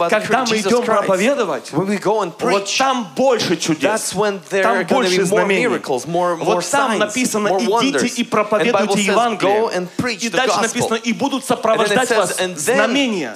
когда мы идем проповедовать, вот там больше чудес, там больше знамений. Вот там написано, идите и проповедуйте Евангелие. И дальше написано, и будут сопровождать вас знамения.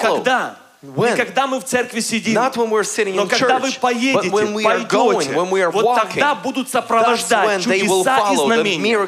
Когда? When? Не когда мы в церкви сидим, Not when we're sitting но in когда вы church, поедете, but when we are going, пойдете, when we are вот walking, тогда будут сопровождать чудеса и знамения.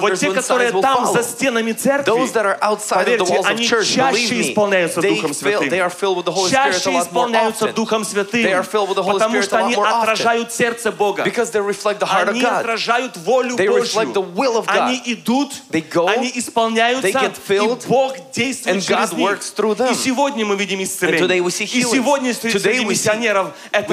Вот те, которые там за стенами церкви, Those that are outside of the поверьте, walls of они church, чаще me, исполняются they, Духом Святым. they are filled with the Holy Spirit Чаще исполняются. Духом Святым, They are filled with the Holy потому Spirit что они отражают сердце Бога. Because they reflect the heart of Они God. отражают волю They Божью. reflect the will of God. Они идут, They go, они исполняются, they get filled, и Бог действует and через God них. works through them. И сегодня мы видим исцеление. Today we see И сегодня среди миссионеров это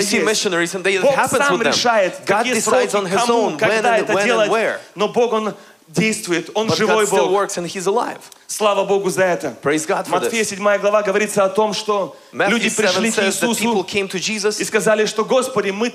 есть. Бог сам решает, какие decides сроки, on His кому, когда это when and делать. where. Но Бог, Он действует, Он But живой God Бог. works and He's alive. Слава Богу за это. Praise God for Матфея this. 7 глава говорится о том, что люди Matthew 7 пришли к Иисусу и сказали, что Господи, мы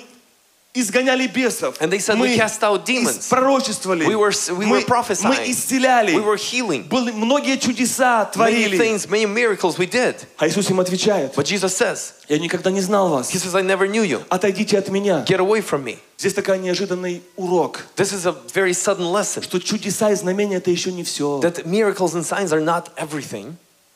изгоняли бесов, And they said, мы "We cast out demons. пророчествовали, We were- we мы, were prophesying. мы исцеляли, We were healing. были многие чудеса many творили. things, many miracles we did. А Иисус им отвечает, But Jesus says, я никогда не знал вас, He says, I never knew you. отойдите от меня. Get away from me. Здесь такой неожиданный урок, This is a very sudden lesson. что чудеса и знамения это еще не все. That miracles and signs are not everything.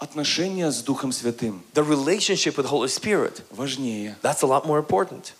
Отношения с Духом Святым The relationship with Holy Spirit, важнее. that's a lot more important.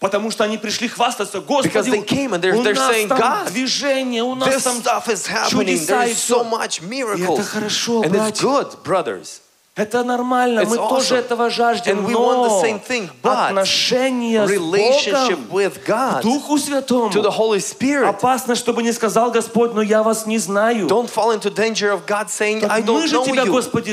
Потому что они пришли хвастаться, Господи, they came and they're- у they're нас saying, там God, движение, у нас This там stuff is happening. чудеса и There's so все. much И это хорошо, And it's братья. good, brothers. Это нормально, It's мы тоже awesome. этого жаждем, And we want the но same thing, but отношения с Богом, God, Духу Святому, to the Holy Spirit. опасно, чтобы не сказал Господь, но я вас не знаю. Don't fall into danger of God saying, I Так мы don't же know Тебя, you. Господи,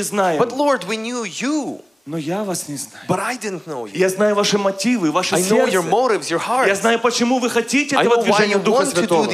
знаем, But Lord, we knew you, но я вас не знаю. but I didn't know you. Я знаю ваши мотивы, ваше I know your сердце. motives, your Я heart. знаю, почему вы хотите I этого движения you Духа Святого.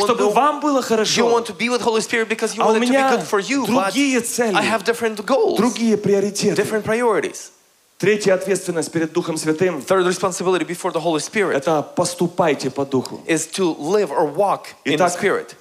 Чтобы вам было You хорошо. want to be with Holy Spirit because you А want it to be good for you. Другие цели, I have different goals, другие приоритеты. different priorities. Третья ответственность перед Духом Святым Third responsibility before the Holy – Spirit это поступайте по Духу. is to live or walk in the Итак, Spirit.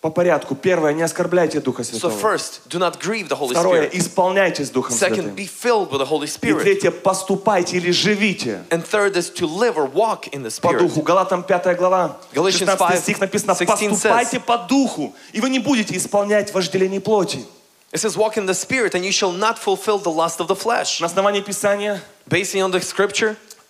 По порядку. Первое, не оскорбляйте Духа So Святого. first, do not grieve the Holy Второе, Spirit. исполняйтесь Духом Second, Святым. be filled with the Holy И Spirit. третье, поступайте или живите And third is to live or walk in the по Spirit. Духу. Галатам 5 глава, Galatians 16 5, стих написано, 16 поступайте по Духу, и вы не будете исполнять вожделение плоти. It says, walk in the Spirit and you shall not fulfill the lust of the flesh. На основании Писания Basing on the scripture,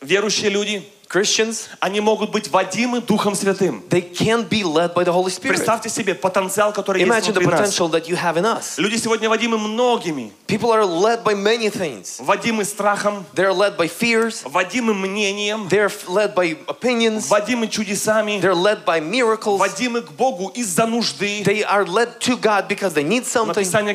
верующие люди, Christians, они могут быть водимы Духом Святым. they can be led by the Holy Spirit. Представьте себе потенциал, который есть Imagine the внутри нас. potential that you have in us. Люди сегодня водимы многими. People are led by many things. Водимы страхом, They're led by fears. водимы мнением, They're f- led by opinions. водимы чудесами, They're led by miracles. водимы к Богу из-за нужды. They are led to God because they need something. Писание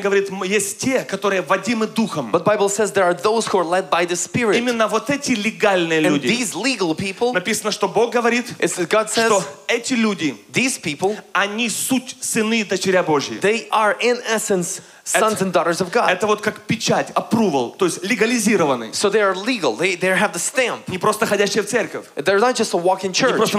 говорит, есть те, которые водимы Духом. But Bible says there are those who are led by the Spirit. Именно вот эти легальные And люди. these legal people, Написано, что Бог говорит, God что says эти люди, these people, они суть сыны и дочеря Божьи. they are in essence sons and daughters of God. Это вот как печать, approval, то есть легализированы. So they are legal. They, they have the stamp. Не просто ходящие в церковь, They're not just a walk-in не church. просто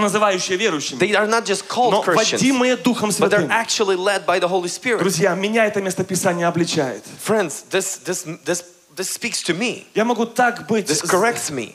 называющие верующими, They are not just called но Christians, водимые Духом but they're Святым. actually led by the Holy Spirit. Друзья, меня это местописание обличает. Friends, this, this, this, this speaks to me. Я могу так быть This corrects me.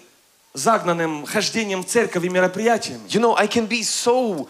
Загнанным хождением в церковь и мероприятиями. You know, I can be so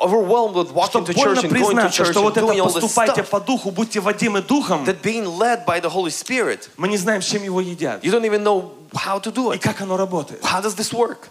overwhelmed with walking to church and going to church что and вот это doing all this поступайте stuff по духу, будьте водимы духом, that being led by the Holy Spirit, мы не знаем, чем его едят. you don't even know how to do И it. как оно работает. How does this work?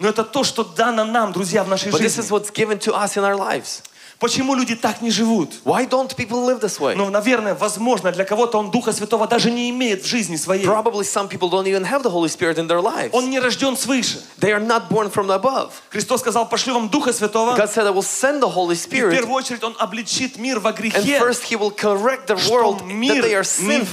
Но это то, что дано нам, друзья, в нашей But this is жизни. what's given to us in our lives. Почему люди так не живут? Why don't people live this way? Ну, наверное, возможно, для кого-то он Духа Святого даже не имеет в жизни своей. Probably some people don't even have the Holy Spirit in their lives. Он не рожден свыше. They are not born from above. Христос сказал, пошлю вам Духа Святого, God said, I will send the Holy и в Spirit, первую очередь Он обличит мир во and грехе, first He will correct the world that they are не sinful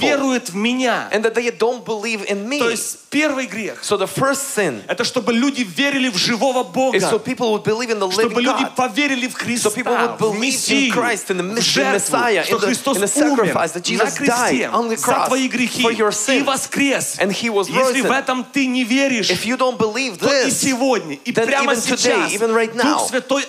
верует в меня. and that they don't believe in То me. есть первый грех So the first sin Это чтобы люди верили в живого Бога. is so people would believe in the Чтобы living люди God. поверили в So Христа, people would в believe in Мессию, Christ, in the в Mess- жертву, Messiah, что in the- Христос in the умер sacrifice, that на Jesus кресте died on the за cross твои for грехи your и sins, воскрес. and He was Если в risen. этом ты не веришь, If you don't believe то и this, сегодня, и then прямо even today, сейчас even right now, Дух Святой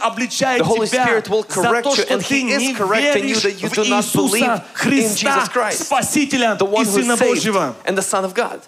обличает the Holy тебя Spirit will за correct то, you, что and ты He is не correcting you веришь that you в do not believe Иисуса in Христа, Jesus Christ, Спасителя the и one who Сына saved Божьего. and the Son of God.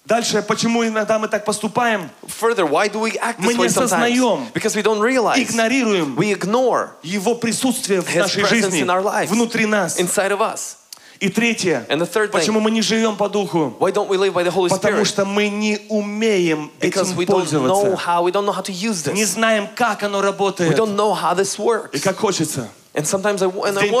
Дальше, почему иногда мы так поступаем? Further, why do we act Мы this не way sometimes? осознаем, Because we don't realize, Игнорируем we ignore Его присутствие в нашей жизни, in our lives. внутри нас. inside of us. И третье, And the third thing, почему мы не живем по духу? why don't we live by the Holy Потому Spirit? что мы не умеем Because этим we don't know пользоваться. how, we don't know how to use Не this. знаем, как оно We работает. don't know how this И works. как хочется. And sometimes I, and I want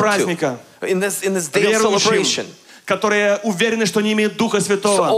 праздника to. In this, in this day of celebration. Которые уверены, что не имеют Духа Святого,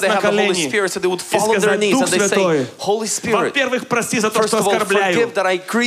they на колени и сказать, Дух Святой, во-первых, прости за то, что оскорбляю.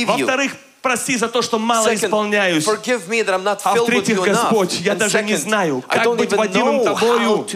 Во-вторых, прости за то, что мало исполняюсь. forgive me that I'm not А в-третьих. Господь, я даже не знаю, как быть водимым Тобою.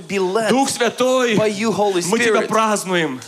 Дух Святой, мы Тебя празднуем.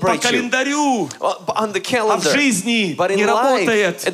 По календарю, uh, а в жизни не работает.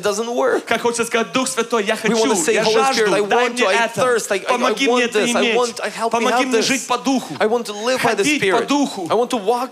Как хочется сказать, Дух Святой, я хочу, я жажду, дай мне это. Помоги мне это иметь. Помоги мне жить по духу. Ходить по духу.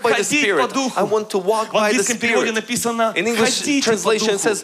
Ходить по духу. В английском переводе написано «ходите по духу».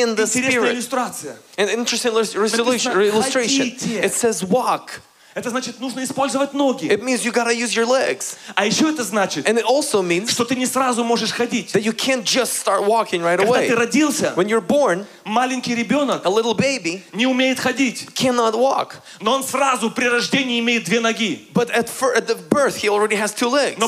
says, walk in the Интересная Spirit. иллюстрация. An interesting illus- illustration. Написано, illustration. «ходите». It says walk. Это значит, нужно использовать ноги. It means you gotta use your legs. А еще это значит, And it also means что ты не сразу можешь ходить. that you can't just start walking right Когда away. ты родился, When you're born, маленький ребенок a little baby не умеет ходить. cannot walk. Но он сразу при рождении имеет две ноги. But at, fir- at the birth, he already has two legs. Но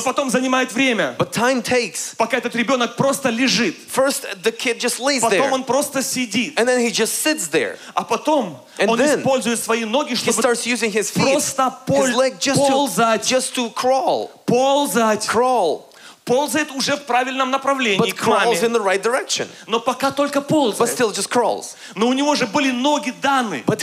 потом занимает время, But time takes. пока этот ребенок просто лежит. First, the kid just lays Потом there. он просто сидит. And then he just sits there. А потом And он then использует свои ноги, He чтобы starts using his feet, просто his leg just to, ползать. just to crawl. ползать. Crawl. Ползает уже в правильном направлении But к crawls in маме. the right direction. Но пока только But ползает. still just crawls. Но у него же были ноги даны. But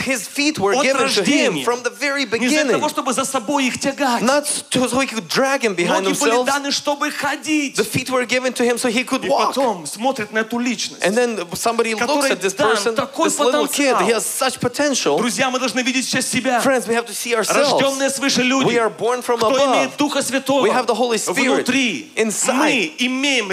his feet were От given to him рождения. from the very Не для beginning. того, чтобы за собой их тягать. Not to, so he could drag him behind Ноги были himself. даны, чтобы ходить. The feet were given to him so he could И walk. потом смотрит на эту личность. And then somebody looks at this person, такой this little kid, потенциал. he has such potential. Друзья, мы должны видеть сейчас себя. Friends, we have to see ourselves. Рожденные свыше люди. We are born from Кто above. имеет Духа Святого We have the Holy Spirit внутри. Inside. Мы имеем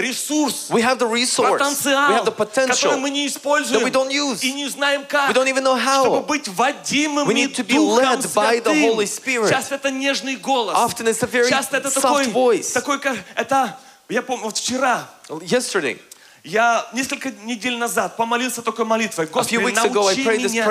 ресурс, We have the resource. We потенциал, have the который potential. мы не используем that we don't use. и не знаем как, We don't even know how. чтобы быть водимыми We need to be Духом led by the Святым. Holy Spirit. Часто это нежный голос. Often it's a very Часто это soft такой, voice. такой, как, это, я помню, вот вчера, Yesterday, я несколько недель назад помолился такой молитвой. Господи, научи меня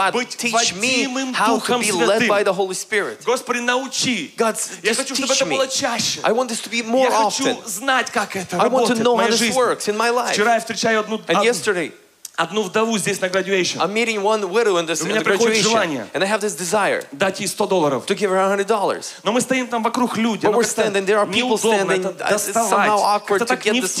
быть водимым Духом Святым. Господи, научи. God, Я хочу, чтобы это было чаще. I want this to be more Я хочу often. знать, как это I want to работает know в how моей this жизни. works in my life. Вчера я встречаю одну, And одну, yesterday, одну вдову здесь на graduation. I'm meeting one widow in this У in меня the приходит graduation, желание. and I have this desire Дать ей 100 долларов. to give her $100. Но мы стоим там вокруг люди. But оно we're как-то standing, there are people неудобно standing. это It's somehow доставать. awkward Как-то to так get не в this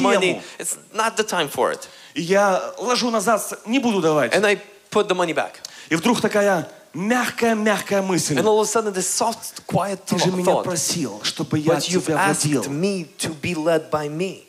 money. тему. It's not the time for it. И я ложу назад, не буду давать. And I put the money back. И вдруг такая мягкая-мягкая мысль. And all of a sudden, this soft, quiet Ты же меня thought. просил, чтобы я But you've тебя водил. asked me to be led by me.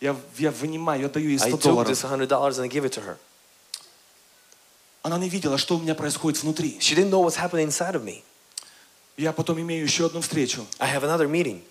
Я, я вынимаю, я даю ей I 100 took долларов. this $100 and I give it to her. Она не видела, что у меня происходит внутри. She didn't know what's happening inside of me. Я потом имею еще одну встречу. I have another meeting.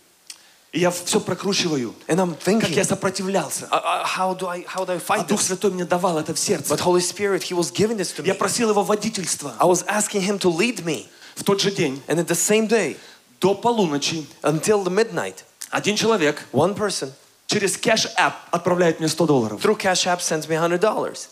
И я все прокручиваю. And I'm Как thinking, я сопротивлялся. uh, uh, how do I how do I А fight Дух this? Святой мне давал это в сердце. But Holy Spirit, He was giving this to me. Я просил его водительства. I was asking Him to lead me. В тот же день And at the same day, до полуночи until the midnight. один человек One person через Cash App отправляет мне 100 долларов. through Cash App sends me $100.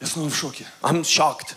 Я снова в шоке. I'm shocked.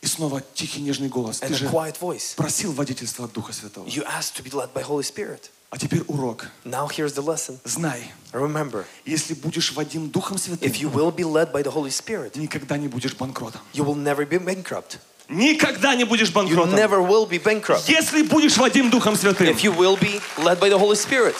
И снова тихий нежный голос. And Ты a же quiet voice. просил водительства от Духа Святого. You asked to be led by Holy Spirit. А теперь урок. Now here's the lesson. Знай, Remember, если будешь водим Духом Святым, if you will be led by the Holy Spirit, никогда не будешь банкротом. you will never be bankrupt. Никогда не будешь You банкротом. never will be bankrupt. Если будешь водим Духом Святым. If you will be led by the Holy Spirit.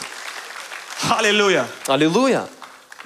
Аллилуйя. Hallelujah.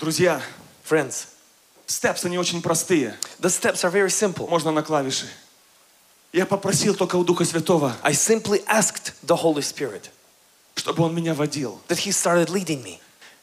Друзья, Friends, степсы не очень простые. the steps are very simple. Можно на клавиши. Я попросил только у Духа Святого, I simply asked the Holy Spirit чтобы Он меня водил. that He started leading me.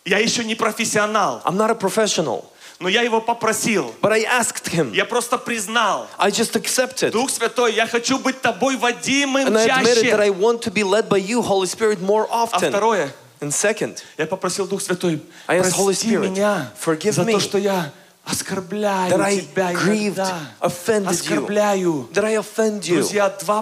Я еще не профессионал, I'm not a professional, но я Его попросил. but I asked Him. Я просто признал. I just accepted. Дух Святой, я хочу быть тобой водимым And I admitted that I чаще. want to be led by you, Holy Spirit, more А often. второе, And second, я попросил Дух Святой, I asked Holy прости Spirit, меня forgive за me то, что я оскорбляю that I тебя grieved, иногда. offended you, Оскорбляю. that I offend you. Друзья, два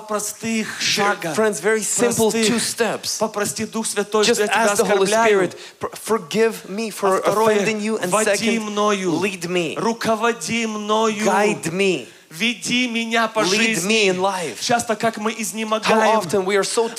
простых шага. Friends, very simple Простых. two steps. Попрости Дух Святой, Just что я тебя ask the Holy оскорбляю. Spirit, "Pr- forgive me for А второе, offending you, and води second, мною, lead me, руководи мною, guide me, Веди меня по lead me in жизни. life. Часто как мы How изнемогаем often we are so от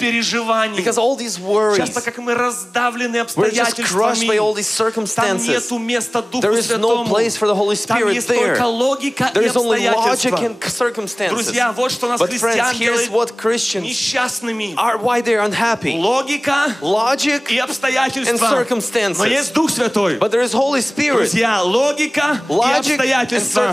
переживаний. because all these worries, Часто как мы раздавлены we're just crushed by all обстоятельствами. Там нету места Духу There is no Святому. place for the Holy Там Spirit есть there. только логика и There is only logic обстоятельства. and circumstances. Друзья, вот что нас But friends, христиан here's делает what Christians несчастными. are, why they're unhappy. Логика Logic, и обстоятельства. and circumstances. Но есть Дух Святой. but there is Holy Spirit. Друзья, логика и Logic and обстоятельства.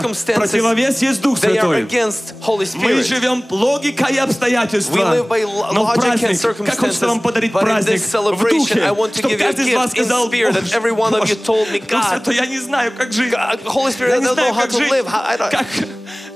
circumstances, Противовес есть Дух They are Святой. against Holy Мы Spirit. живем логика и обстоятельства. We live by lo- Но в logic and праздник, как хочется вам circumstances. подарить But in праздник this в celebration, духе, I want to чтобы give you a каждый из вас gift in сказал, spirit that «Боже, every one of you Боже, told me, Дух God, Святой, я не знаю, как жить. God, Holy Spirit, Я I не don't know знаю, how как to жить. live. How- I don't- Как,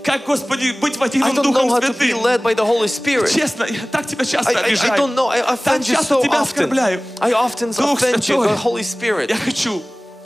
как, Господи, быть I водимым don't know Духом how to be Святым. led by the Holy Spirit. Честно, я так тебя часто I, I, I обижаю. don't know. I Так offend you часто so тебя often. оскорбляю. I often Дух offend you, Святой. the Holy Spirit. Я хочу,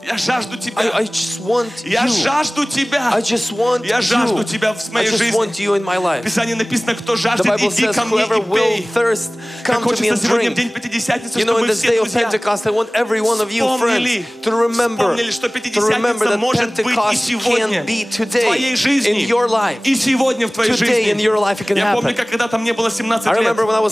я жажду I, тебя. I just want Я you. жажду тебя. I just want Я жажду you. тебя в I моей just жизни. want you in my В life. Писании написано, кто жаждет, иди says, ко мне и пей. thirst, Как хочется and сегодня в день Пятидесятницы, You know, чтобы in this все day of Pentecost, I want every one of you, вспомнили, friends, to remember, вспомнили, что Пятидесятница может быть и сегодня в твоей жизни, in your life. и сегодня в твоей Today in жизни. your life it can Я помню, happen. как когда-то мне было 17 I лет, remember when I was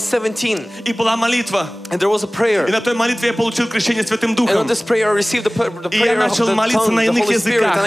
17 и была молитва, and there was a и prayer. на той молитве я получил крещение Святым And Духом. on this prayer, I received the, the И я начал молиться на иных языках.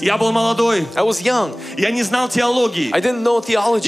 Я был молодой, я не знал теологии.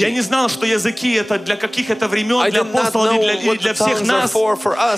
Я не знал, что языки это для каких это времен, для апостолов или для, всех нас.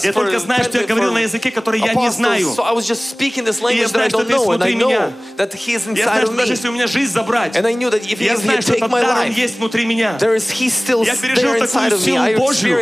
Я только знаю, что я говорил на языке, который я не знаю. This я знаю, что ты внутри меня. Я знаю, что даже если у меня жизнь забрать, я знаю, что этот my дар, он life, есть внутри меня, Я пережил такую силу Божью,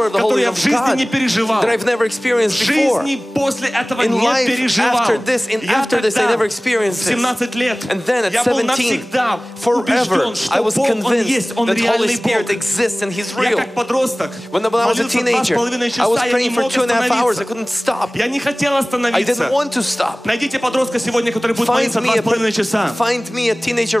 которую я в жизни не переживал. that I've never В experienced before. жизни после этого In не life, переживал. after this, in Я after this, I тогда, never experienced в this. 17 лет, And then at я был 17, навсегда forever, убежден, что I was Бог, Он есть, convinced Он that Holy реальный Spirit Бог. exists and He's Я real. как подросток When I was a молился два с teenager, половиной I часа, was я не praying for мог two and a half hours. I остановиться. couldn't stop. Я не хотел I остановиться. didn't want to stop. Найдите подростка сегодня, который будет Find молиться me, два a, с половиной часа. find me a teenager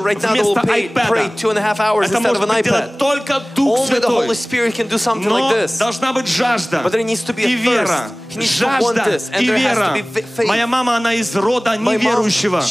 right now that will Вместо pray, iPad. pray two and a half hours Это instead of может an быть делать iPad. только Дух Only the Святой. Holy Spirit can do something Но like this. должна быть жажда But there needs to be и a вера. thirst. Жажда и вера. Моя мама, она из рода неверующего.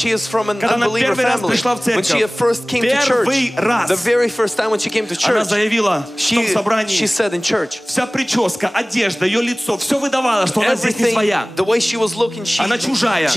Когда она первый раз пришла в церковь, первый раз она заявила в том собрании, вся прическа, одежда, ее лицо, все выдавало, что она здесь не своя. Она чужая.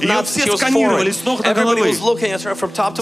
not, все сканировали с ног до головы.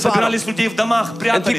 Собирались людей в домах, прятались.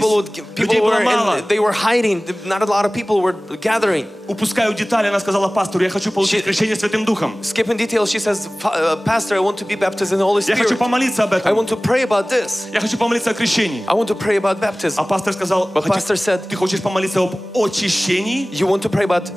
Людей было мало. they were hiding. Not a lot of people were gathering. Упускаю детали, она сказала пастору, я хочу получить крещение Святым Духом. Skipping details, she says, "Pa- uh, Pastor, I want to be baptized in the Holy Я хочу Spirit. помолиться об I этом. want to pray about this. Я хочу помолиться о крещении. I want to pray about А baptism. пастор сказал, But «Хотя- pastor said, ты хочешь помолиться об очищении, You want to pray about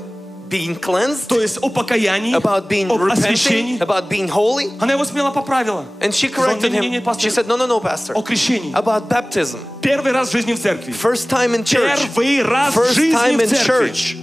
being cleansed, то есть о покаянии, about being об repenting, освящении. about being holy? Она его смело поправила. And she Сказала, corrected «Не, не, не, him. пастор, She said, No, no, no, Pastor. о крещении. About baptism. Первый раз в жизни в церкви. First time in church. Первый раз в First жизни time в in церкви. church.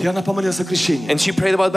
И она помолилась о крещении. And she prayed about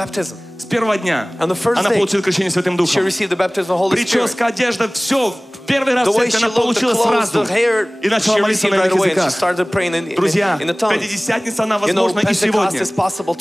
С первого дня она получила крещение Святым She Духом. received the baptism of the Holy Spirit. Прическа, одежда, все Первый раз церковь она получила сразу и начала молиться на иных языках. Друзья. Пятидесятница, она возможна и сегодня.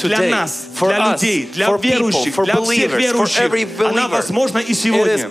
Для нас, для людей, для верующих, для всех верующих. Она возможна и сегодня.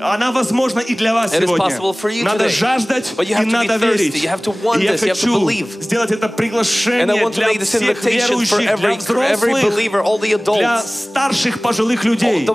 Она возможна и для вас сегодня. Надо жаждать и надо верить. И я хочу сделать это приглашение для всех верующих, для взрослых, для старших пожилых людей.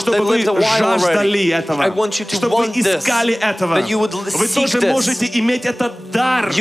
чтобы вы жаждали этого, чтобы вы искали этого. Вы тоже можете иметь этот дар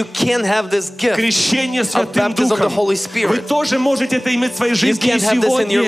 крещения Святым Духом. Вы тоже можете это иметь в своей жизни и сегодня.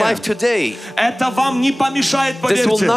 Это вам не помешает, поверьте.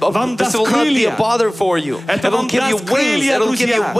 Вам даст крылья. Это вам даст крылья, друзья.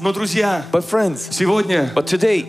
Но, друзья, сегодня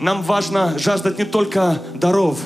нам важно жаждать не только даров,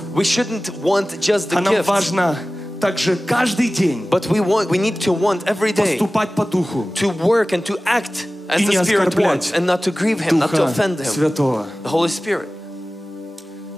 а нам важно также каждый день but we want, we need to want every day поступать по духу to work and to act as И the не Spirit оскорблять wants, and not to grieve Him, not to Духа offend Him. Святого. The Holy Spirit.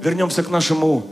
Вернемся к нашему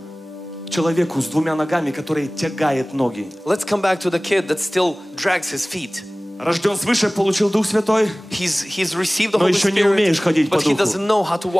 человеку с двумя ногами, который тягает ноги. Let's come back to the kid that still drags his feet. Рожден свыше, получил Дух Святой, He's, he's received the Но Holy еще не умеешь ходить по духу.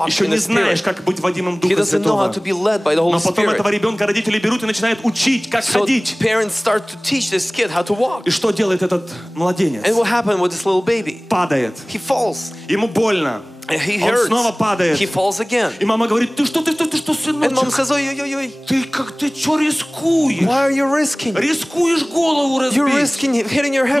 еще не знаешь, как быть водимым Духа Святого. Но потом этого Spirit. ребенка родители берут и начинают учить, как So ходить. start to teach this kid how to walk. И что делает этот младенец? And what happened with this little baby? Падает. He falls. Ему больно. And he Он hurts. снова падает. He falls again. И мама говорит, ты что, ты, ты, ты что, And mom сыночек? says, oi, oi, oi, oi, Ты как, ты что рискуешь? why are you risking? Рискуешь голову You're разбить. risking hitting your head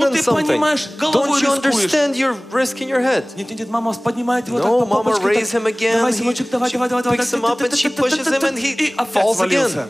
Ну on ты something. понимаешь, головой Don't you рискуешь. understand you're risking your head? Нет, нет, нет, мама поднимает его No, так по mama попочке, raise так, him again. Давай, He- сыночек, давай, she давай, давай, давай. picks him up and she pushes him and he И опять falls again. свалился.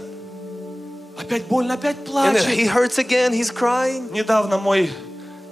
Опять больно, опять And then he плачет. hurts again. He's crying. Недавно мой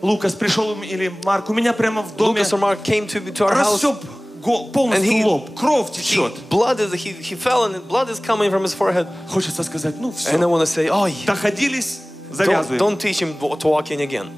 Лукас пришел, или Марк, у меня прямо в доме Lucas or Mark came to, to our house. And полностью he- лоб, кровь He, течет. blood is he, he fell and blood is coming from his forehead. Хочется сказать, ну And I все, want to say, oh, доходились, don't, завязываем. don't teach him to walk in again.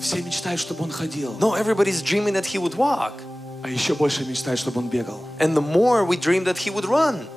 Все мечтают, чтобы он ходил, No, everybody's dreaming that he would walk. а еще больше мечтают, чтобы он бегал. And the more we dream that he would run.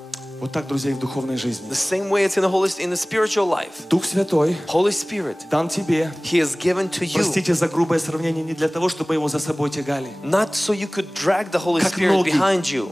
Вот так, друзья, и в духовной жизни. The same way it's in the Holy in the spiritual life. Дух Святой Holy Spirit, дан тебе. He is given to you. Простите за грубое сравнение, не для того, чтобы его за собой тягали, Not so you could drag the Holy Как Spirit ноги. behind you,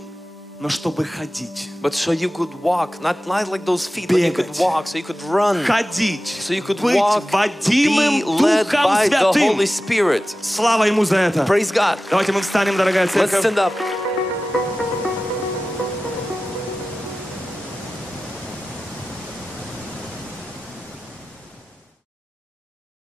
но чтобы ходить. but so you could walk. Not, not like those feet, but you could Бегать. walk, so you could run. Ходить. So you could быть walk, водимым be led Духом by the Святым. Holy Spirit. Слава Ему за это. Praise God. Давайте мы встанем, дорогая Let's церковь. stand up.